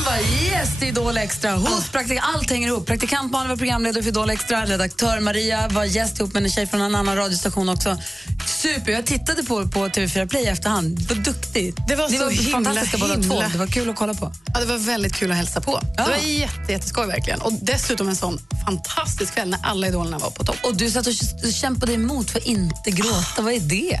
Var gäst i Idol Extra hos praktik Allt hänger ihop. Praktikant Malin var programledare för Idol Extra. Redaktör Maria var gäst ihop med en tjej från en annan radiostation också. Super. Jag tittade på, på TV4 Play i efterhand. Vad duktigt. Det var Ni så var himla, fantastiska båda två. Det var kul att kolla på. Ja, det var väldigt kul att hälsa på. Ja. Det var jätte, jätteskoj verkligen. Och dessutom en sån fantastisk kväll när alla idolerna var på topp. Och du satt och kämpade emot för att inte gråta. Vad är det?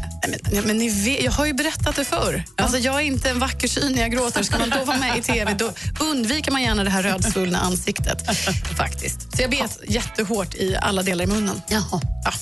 Nej, men, ja, men ni vet, jag har ju berättat det förr. Alltså, jag är inte en vacker syn när jag gråter. Ska man då vara med i TV då undviker man gärna det här rödsvullna ansiktet. Faktiskt. Så jag bet jättehårt i alla delar i munnen. Jaha. Ja.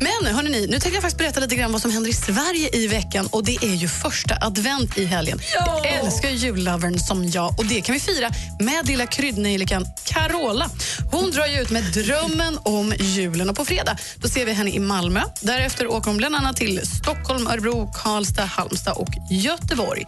Men hörni, ni, nu tänkte jag faktiskt berätta lite grann vad som händer i Sverige i veckan. Och Det är ju första advent i helgen. Jag älskar ju jullovern som jag och det kan vi fira med lilla kryddnejlikan Carola. Hon drar ju ut med drömmen om julen och på fredag då ser vi henne i Malmö. Därefter åker hon bland annat till Stockholm, Örebro, Karlstad, Halmstad och Göteborg.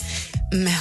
Men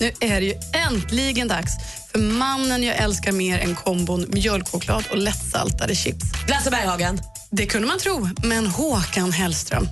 nu är det ju äntligen dags för mannen jag älskar mer än kombon mjölkchoklad och lättsaltade chips. Lasse Berghagen. Det kunde man tro, men Håkan Hellström.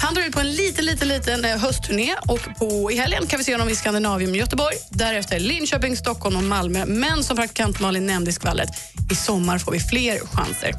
Han drar ut på en liten, liten, liten eh, höstturné och på, i helgen kan vi se honom i Skandinavium, Göteborg, därefter Linköping, Stockholm och Malmö. Men som praktikant Malin nämnde i skvallret, i sommar får vi fler chanser.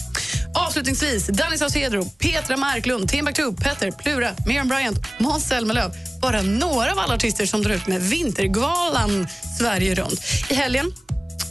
Avslutningsvis, Danny Saucedo, Petra Marklund, Timbuktu, Petter, Plura, Miriam Bryant, Måns Zelmerlöw. Bara några av alla artister som drar ut med Vintergalan Sverige runt. I helgen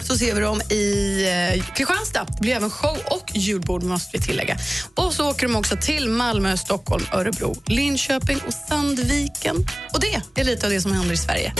så ser vi dem i eh, Kristianstad. Det blir även show och julbord måste vi tillägga. Och så åker de också till Malmö, Stockholm, Örebro, Linköping och Sandviken. Och det är lite av det som händer i Sverige.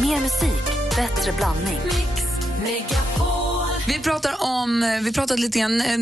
Mer musik, bättre blandning. Vi pratar om, eh, vi pratade lite grann, eh,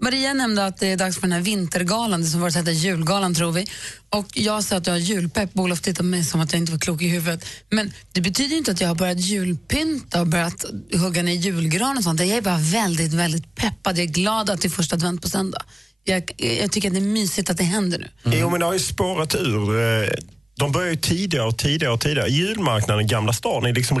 Maria nämnde att det är dags för den här vintergalan, det som förut hette julgalan tror vi. Och jag sa att jag har julpepp, Olof tittade på mig som att jag inte var klok i huvudet. Men det betyder inte att jag har börjat julpynta och börjat hugga ner julgran och sånt. Jag är bara väldigt, väldigt peppad. Jag är glad att det är första advent på söndag. Jag, jag tycker att det är mysigt att det händer nu. Mm. Jo, men det har ju spårat ur. Eh, de börjar ju tidigare och tidigare och tidigare. Julmarknaden i Gamla stan är liksom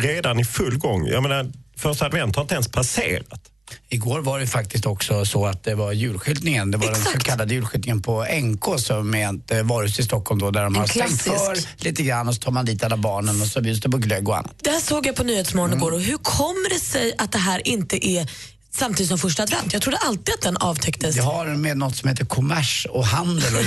redan i full gång. Jag menar, första advent har inte ens passerat. Igår var det faktiskt också så att det var julskyltningen. Det var den så kallade julskyltningen på NK som är ett eh, varuhus i Stockholm då, där de En har stängt för lite grann och så tar man dit alla barnen och så bjuds det på glögg och annat. Det här såg jag på Nyhetsmorgon igår och hur kommer det sig att det här inte är samtidigt som första advent? Jag trodde alltid att den avtäcktes. Det har med något som heter kommers och handel att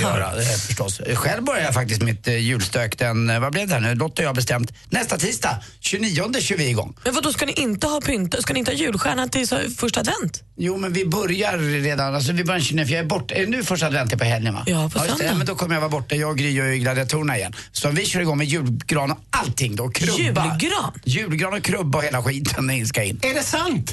göra eh, förstås. Själv börjar jag faktiskt mitt eh, julstök den, eh, vad blev det här nu? Lotta och jag har bestämt nästa tisdag, 29 kör vi igång. Men då ska ni inte ha pynt? Ska ni inte ha julstjärna till första advent? Jo men vi börjar redan, alltså vi börjar 29 för jag är borta, är det nu första advent är på helgen va? Ja, på söndag. men då kommer jag vara borta, jag och Gry och gladiatorerna igen. Så vi kör igång med julgran och allting då, krubba. Julgran? Julgran och krubba och hela skiten ska in. Är det sant?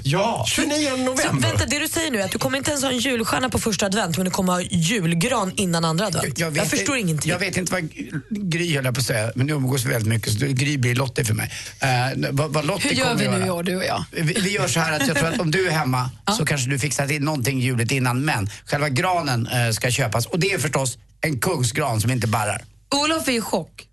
Ja! 29 Så november. vänta, det du säger nu är att du kommer inte ens ha en julstjärna på första advent men du kommer ha julgran innan andra advent. Jag, förstår ingenting. Jag vet inte vad Gry höll jag på att säga, men nu umgås vi väldigt mycket så Gry blir Lottie för mig. Uh, vad, vad Lottie Hur gör vi nu i år, du och jag? Vi, vi gör så här att jag tror att om du är hemma så kanske du fixar till någonting juligt innan men själva granen eh, ska köpas och det är förstås en kungsgran som inte barrar. Olof är i chock.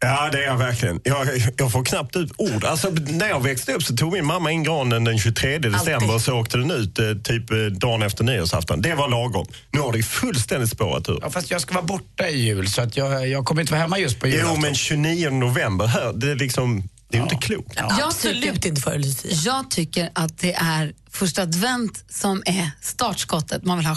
Ja, det är jag verkligen. Jag, jag får knappt ut ord. Alltså, när jag växte upp så tog min mamma in granen den 23 december och så åkte den ut eh, typ eh, dagen efter nyårsafton. Det var lagom. Nu har det fullständigt spårat ur. Ja, fast jag ska vara borta i jul så att jag, jag kommer inte vara hemma just på Jo, julafton. men 29 november, här, det är liksom... Det är ju inte klokt. Absolut inte för Lucia. Jag tycker att det är första advent som är startskottet. Man vill ha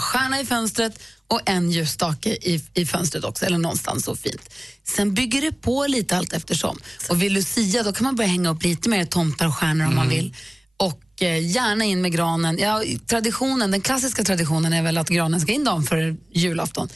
stjärna i fönstret och en ljusstake i, i fönstret också, eller någonstans så fint. Sen bygger det på lite allt eftersom. Och vid Lucia då kan man börja hänga upp lite mer tomtar och stjärnor om man vill. Och eh, gärna in med granen. Ja, traditionen, den klassiska traditionen är väl att granen ska in dagen för julafton.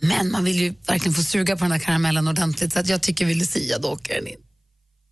Men man vill ju verkligen få suga på den här karamellen ordentligt så att jag tycker vi Lucia, då åker den in.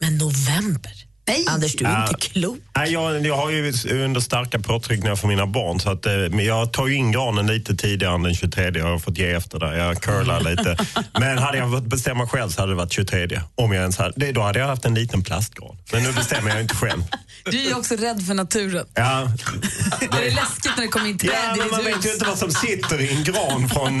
Men november? Nej. Anders, du är inte klok. Nej, jag, jag har ju under starka påtryckningar för mina barn så att, eh, men jag tar ju in granen lite tidigare än den 23. Jag har fått ge efter där. Jag curlar lite. Men hade jag fått bestämma själv så hade det varit 23. Om jag ens hade, det, då hade jag haft en liten plastgran. Men nu bestämmer jag inte själv. Du är ju också rädd för naturen. Ja, Det är läskigt när det kommer in träd ja i man ditt vet ju hus. inte vad som sitter i en gran från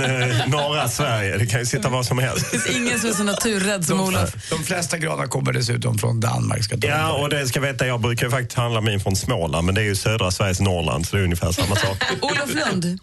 eh, norra Sverige. Det kan ju sitta vad som helst. Det finns ingen som är så naturrädd som Olof. De flesta granar kommer dessutom från Danmark. Ska Ja, och det ska veta, jag brukar ju faktiskt handla min från Småland, men det är ju södra Sveriges Norrland, så det är ungefär samma sak. Olof Lund,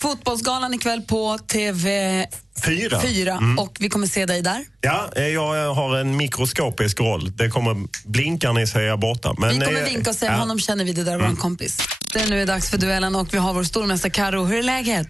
Fotbollsgalan ikväll på TV4 Fyra. Fyra, Mm. och vi kommer se dig där. Ja, eh, jag har en mikroskopisk roll. Det kommer blinka när jag är borta. Men, vi kommer eh, vinka och säga ja. honom känner vi, det där var en kompis. Det är nu är dags för duellen och vi har vår stormästare Karo. Hur är läget?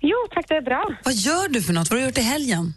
Jo, tack det är bra. Vad gör du för något? Vad har du gjort i helgen?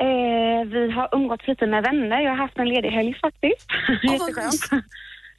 Eh, vi har umgåtts lite med vänner. Jag har haft en ledig helg faktiskt. Jätteskönt.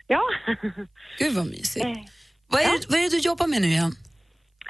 Ja. Gud vad mysigt. Vad är, det, vad är det du jobbar med nu igen?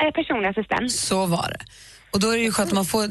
Eh, personlig assistent. Så var det. Och då är det ju skönt att man får,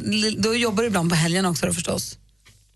då jobbar du ibland på helgen också då förstås.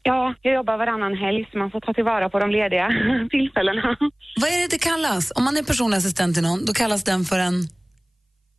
Ja, jag jobbar varannan helg så man får ta tillvara på de lediga tillfällena. Vad är det det kallas? Om man är personlig assistent till någon, då kallas den för en...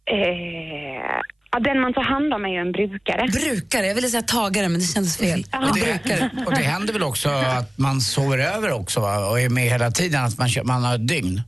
Eh, ja, den man tar hand om är ju en brukare. Brukare? Jag ville säga tagare, men det kändes fel. Och det, och det händer väl också att man sover över också va? och är med hela tiden, att man, man har ett dygn?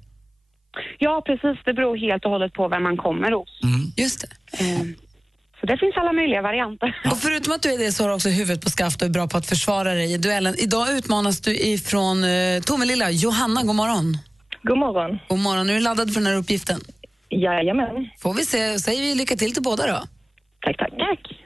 Ja, precis. Det beror helt och hållet på vem man kommer hos. Just det. Eh, så det finns alla möjliga varianter. Och förutom att du är det så har du också huvudet på skaft och är bra på att försvara dig i duellen. Idag utmanas du ifrån uh, Tomelilla. Johanna, god morgon. God morgon. God morgon. Är du laddad för den här uppgiften? Jajamän. Får vi se. Säger vi lycka till till båda då. Tack, tack. Tack.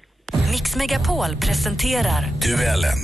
Mix Megapol presenterar Duellen.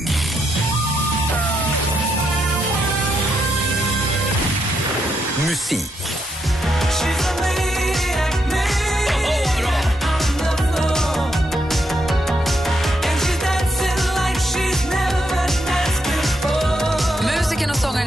Musik.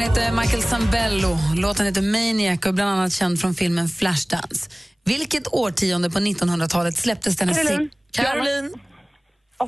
Heter Michael Zambello. Låten heter Maniac och är bland annat känd från filmen Flashdance. Vilket årtionde på 1900-talet släpptes den här Caroline. sing- Caroline.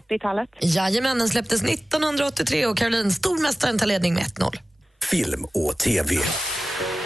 80-talet. Jajamän, den släpptes 1983 och Caroline, stormästaren, tar ledning med 1-0. Film och TV.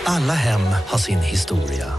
Alla hem har sin historia.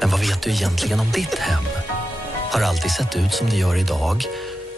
Men vad vet du egentligen om ditt hem? Har alltid sett ut som det gör idag?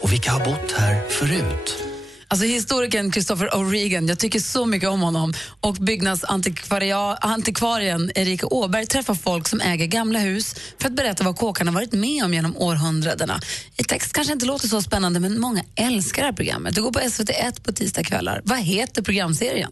Och vilka har bott här förut? Alltså historikern Christopher O'Regan, jag tycker så mycket om honom. Och byggnadsantikvarien Erika Åberg träffar folk som äger gamla hus för att berätta vad kåkarna varit med om genom århundradena. I text kanske inte låter så spännande, men många älskar det här programmet. Det går på SVT1 på tisdagskvällar. Vad heter programserien?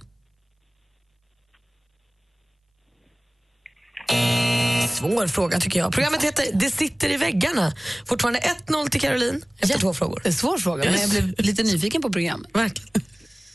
Svår fråga tycker jag. Programmet heter Det sitter i väggarna. Fortfarande 1-0 till Caroline efter två frågor. En svår fråga, men jag blev lite nyfiken på programmet. Verkligen.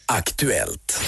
Aktuellt.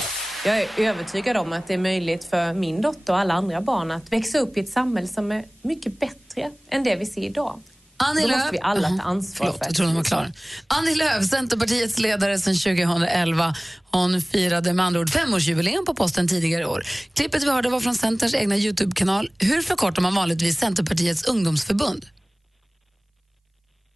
Jag är övertygad om att det är möjligt för min dotter och alla andra barn att växa upp i ett samhälle som är mycket bättre än det vi ser idag. Annie Då Lööf. måste vi alla ta ansvar Förlåt, för jag trodde hon var klar. Annie Lööf, Centerpartiets ledare sedan 2011. Hon firade med andra ord femårsjubileum på posten tidigare i år. Klippet vi hörde var från Centerns egna Youtube-kanal. Hur förkortar man vanligtvis Centerpartiets ungdomsförbund?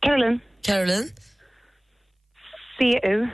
Caroline. Caroline. CU.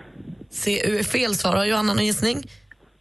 CU är fel svar. Har Johanna någon gissning?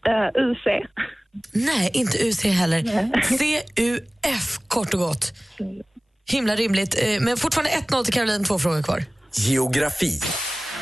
Uh, UC. Nej, inte UC heller. CUF, kort och gott. Himla rimligt. Eh, Men fortfarande 1-0 till Caroline, två frågor kvar. Geografi.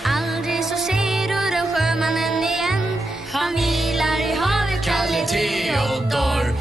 Aldrig så ser du den sjömannen igen Han vilar i havet, Kalle Theodor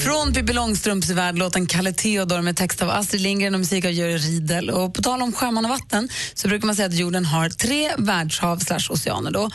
Från Pippi Långstrumps värld, låten Kalle Theodor med text av Astrid Lindgren och musik av Jerry Riedel. Och på tal om sjöman och vatten så brukar man säga att jorden har tre världshav slash oceaner. Då.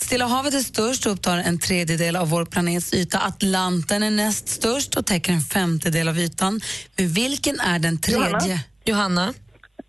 Stilla havet är störst och upptar en tredjedel av vår planets yta. Atlanten är näst störst och täcker en femtedel av ytan. Men vilken är den tredje? Johanna. Johanna?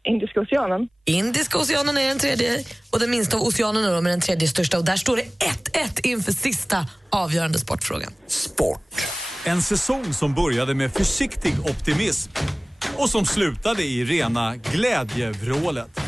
Indiska oceanen. Indiska oceanen är den tredje och den minsta av oceanerna då, med den tredje största. Och där står det 1-1 inför sista avgörande sportfrågan. En säsong som började med försiktig optimism och som slutade i rena glädjevrålet.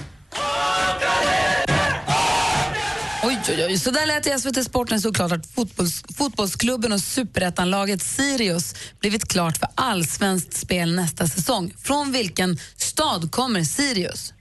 Och Oj, oj. Så där lät det i SVT Sport när att fotbolls, fotbollsklubben och superettanlaget Sirius blivit klart för allsvenskt spel nästa säsong. Från vilken stad kommer Sirius?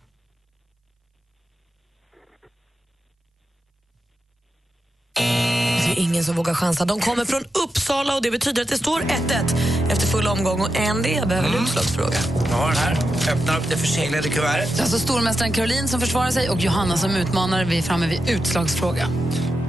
Det är ingen som vågar chansa. De kommer från Uppsala och det betyder att det står 1-1 efter full omgång och en det behöver en utslagsfråga. Jag har den här. Öppnar upp det förseglade kuvertet. Det är alltså stormästaren Caroline som försvarar sig och Johanna som utmanar. Vi är framme vid utslagsfråga.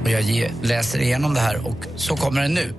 Och jag ge, läser igenom det här och så kommer det nu.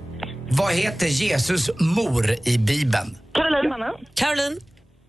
Vad heter Jesus mor i Bibeln? Caroline. Caroline.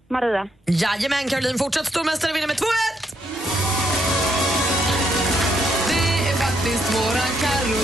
Maria. Jajamän, Caroline. Fortsatt stormästare vinner med 2-1. Faktiskt våran Carro.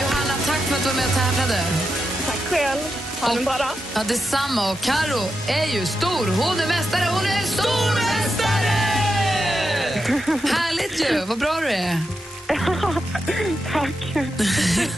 Johanna, tack för att du var med och tävlade. Tack själv. Ha en bra dag. Ja, detsamma. Och Karo är ju stor. Hon är mästare. Hon är stormästare! Härligt ju. Vad bra du är. Tack.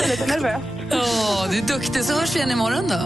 Lite nervös. Åh, du är duktig. Så hörs vi igen imorgon då.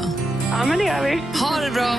Ja, men det gör vi. Ha det bra.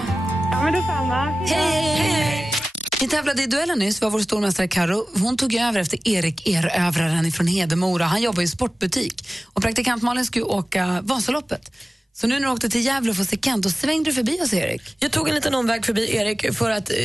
Ja, men detsamma. Hej! Hej. Vi tävlade i duellen nyss, var vår stormästare Karo. Hon tog över efter Erik Erövraren från Hedemora. Han jobbar i sportbutik. Och praktikant Malin skulle åka Vasaloppet. Så nu när du åkte till Gävle för att se Kent, då svängde du förbi oss, Erik. Jag tog en liten omväg förbi Erik för att eh,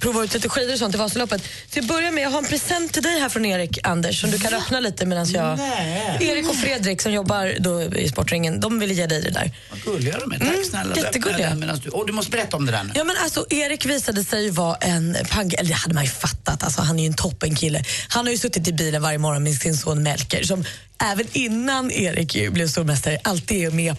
prova ut lite skidor och sånt i Vasaloppet. Så jag börjar med, jag har en present till dig här från Erik, Anders, som du kan öppna lite medan jag... Nej. Erik och Fredrik som jobbar då i Sportringen, de ville ge dig det där. Vad gulliga de är. Tack Mm, snälla. jättegulliga. Du, oh, du måste berätta om det där nu. Ja men alltså Erik visade sig vara en pang, eller det hade man ju fattat, alltså, han är ju en toppen kille. Han har ju suttit i bilen varje morgon med sin son Melker som även innan Erik blev stormästare alltid är med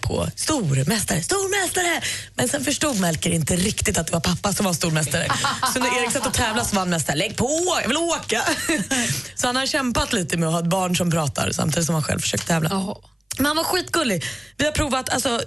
på stormästare, stormästare! Men sen förstod Melker inte riktigt att det var pappa som var stormästare. Så när Erik satt och tävlade så var han mest där, lägg på, jag vill åka! Så han har kämpat lite med att ha ett barn som pratar samtidigt som han själv försökt tävla. Men han var skitgullig. Vi har provat, alltså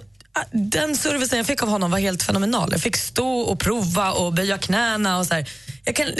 den servicen jag fick av honom var helt fenomenal. Jag fick stå och prova och böja knäna och så här. Jag kan eh,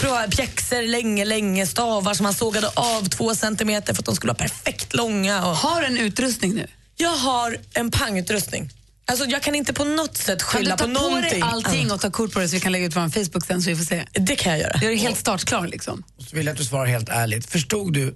prova pjäxor länge, länge, stavar som han sågade av två centimeter för att de skulle vara perfekt långa. Och... Har du en utrustning nu? Jag har en pangutrustning. Alltså, jag kan inte på något sätt Kan du skylla ta på på någonting. dig allting och ta kort på det så vi kan lägga ut på vår Facebook sen så vi får se? Det kan jag göra. Gör det helt startklar liksom. Så vill jag att du svarar helt ärligt. Förstod du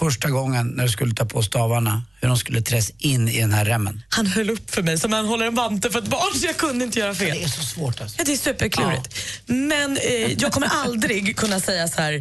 första gången när du skulle ta på stavarna hur de skulle träs in i den här remmen? Han höll upp för mig som han håller en vante för ett barn så jag kunde inte göra fel. Det är så svårt alltså. Ja, det är superklurigt. Men eh, jag kommer aldrig kunna säga så här.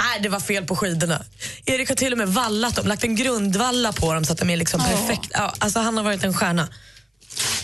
Nej, det var fel på skidorna. Erik har till och med vallat dem, lagt en grundvalla på dem så att de är liksom perfekt. Ja, alltså, han har varit en stjärna.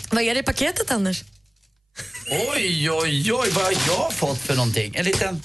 Vad är det i paketet, Anders? Oj, oj, oj, vad har jag fått för någonting? En liten...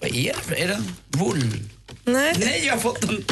Vad är det? Är det en wool? Nej. Nej, jag har fått en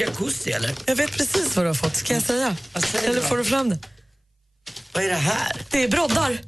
jacuzzi eller? Jag vet precis vad du har fått. Ska jag säga? Eller du får du fram det? Vad är det här? Det är broddar.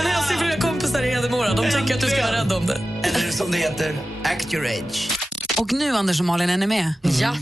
en hälsning från mina kompisar i Hedemora. De tycker att du ska vara rädd om det. Eller som det heter, act your age. Och nu, Anders och Malin, är ni med? Ja.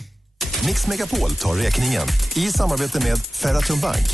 Mix Megapol tar räkningen i samarbete med Ferratum Bank.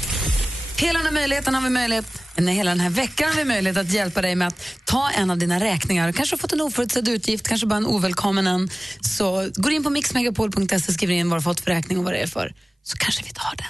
Hela den här möjligheten har vi möjlighet, nej, hela den här veckan har vi möjlighet att hjälpa dig med att ta en av dina räkningar. Kanske har fått en oförutsedd utgift, kanske bara en ovälkommen en. Så går in på mixmegapol.se, skriver in vad du fått för räkning och vad det är för, så kanske vi tar den.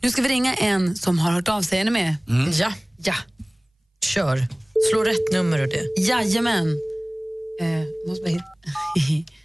Nu ska vi ringa en som har hört av sig. Är ni med? Ja. Ja. Kör. Slå rätt nummer och det. Jajamän. Eh, måste bara hitta.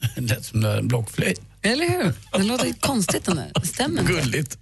Det lät som en blockflöjt. Eller hur? Det låter konstigt den där. Inte. Gulligt.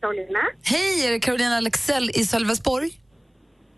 Carolina? Hej, är det Carolina Alexell i Sölvesborg?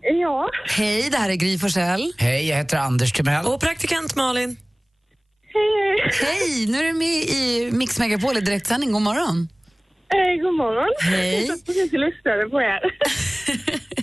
Ja. Hej, det här är Gry Forssell. Hej, jag heter Anders Timell. Och praktikant Malin. Hej, Hej, nu är du med i Mix Megapol i direktsändning. God morgon. Hej. God morgon. Hej. Jag och lyssnade på er.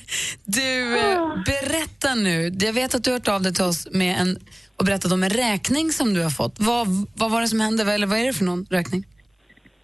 Du, eh, berätta nu. Jag vet att du har hört av dig till oss med en, och berättat om en räkning som du har fått. Vad, vad var det som hände? Eller vad är det för någon räkning?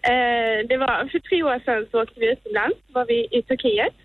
Eh, det var för tre år sedan så åkte vi utomlands, var vi i Turkiet.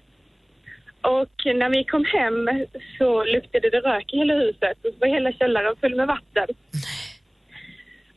Och när vi kom hem så luktade det rök i hela huset och så var hela källaren full med vatten.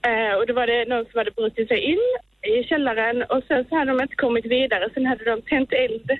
Eh, och då var det någon som hade brutit sig in i källaren och sen så hade de inte kommit vidare. Sen hade de tänt eld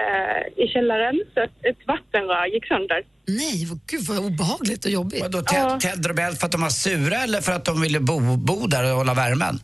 eh, i källaren så att ett vattenrör gick sönder. Nej, vad, gud vad obehagligt och jobbigt. Vadå, Ted, Ted och Bell för att de var sura eller för att de ville bo, bo där och hålla värmen?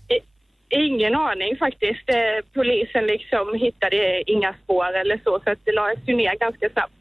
Ingen aning faktiskt. Eh, Polisen liksom hittade inga spår eller så, så att det lades ju ner ganska snabbt.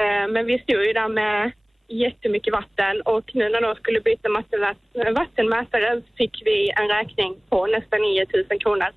Eh, Men vi stod ju där med jättemycket vatten och nu när de skulle byta vattenmä- vattenmätare fick vi en räkning på nästan 9000 kronor.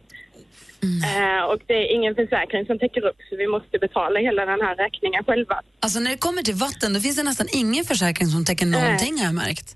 Eh, Och det är ingen försäkring som täcker upp så vi måste betala hela den här räkningen själva. Alltså när det kommer till vatten, då finns det nästan ingen försäkring som täcker någonting har jag märkt.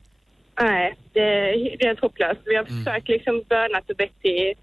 Nej, det är helt hopplöst. Vi har försökt liksom bönat och bett till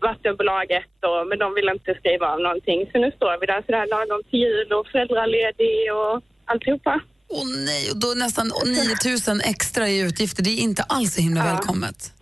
vattenbolaget och, men de vill inte skriva av någonting. Så nu står vi där sådär lagom till jul och föräldraledig och alltihopa. Åh nej, och då nästan 9000 extra i utgifter, det är inte alls så himla välkommet.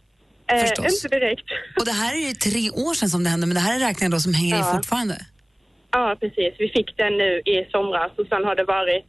Eh, Förstås. inte direkt. Och det här är ju tre år sedan som det hände, men det här är räkningar då som hänger i Ja. fortfarande. Ja, precis. Vi fick den nu i somras och sen har det varit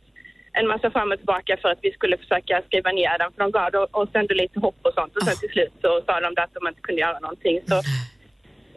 en massa fram och tillbaka för att vi skulle försöka skriva ner den. För de gav oss ändå lite hopp och sånt och sen till slut så sa de att de inte kunde göra någonting. Så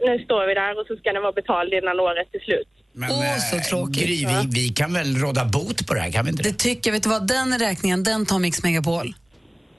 nu står vi där och så ska den vara betald innan året är slut. Men, Åh, eh, så tråkigt. Gry, vi, vi kan väl råda bot på det här, kan vi inte det? Det tycker jag, vet du vad, den räkningen, den tar Mix Megapol.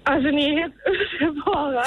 Alltså ni är helt underbara.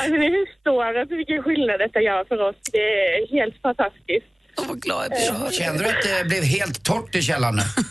alltså ni förstår inte vilken skillnad detta gör för oss. Det är helt fantastiskt. Åh, vad glad jag blir att höra Kände du att det blev helt torrt i källaren nu?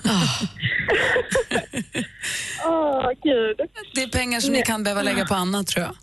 Åh, gud. Det är pengar som ni kan behöva lägga på annat tror jag.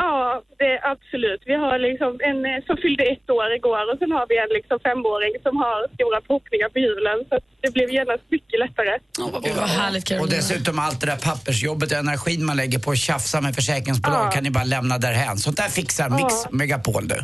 Ja, det är absolut. Vi har liksom en eh, som fyllde ett år igår och sen har vi en liksom femåring som har stora förhoppningar på julen. Så det blev genast mycket lättare. Gud vad härligt Och dessutom allt det där pappersjobbet och energin man lägger på att tjafsa med försäkringsbolag Ja. kan ni bara lämna därhän. Sånt där fixar Mix Ja. Megapol du.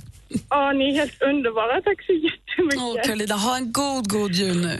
Ja, ni är helt underbara. Tack så jättemycket. Åh, Carolina, ha en god, god jul nu.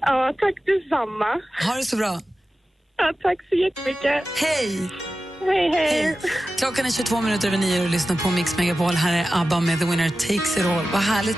Ja, tack detsamma. Ha det så bra. Ja, tack så jättemycket. Hej! Hej, hej. Klockan är 22 minuter över nio och lyssnar på Mix Megapol. Här är ABBA med The Winner Takes It All. Vad härligt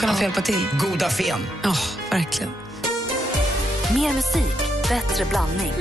kunna få hjälpa till. Goda fen. Ja, verkligen. Mer musik, bättre blandning.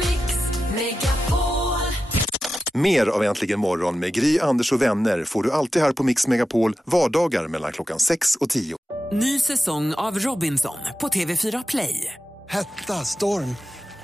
Mer av Äntligen morgon med Gry, Anders och vänner får du alltid här på Mix Megapol vardagar mellan klockan 6 och 10. Ny säsong av Robinson på TV4 Play. Hetta, storm,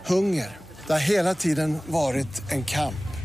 hunger. Det har hela tiden varit en kamp.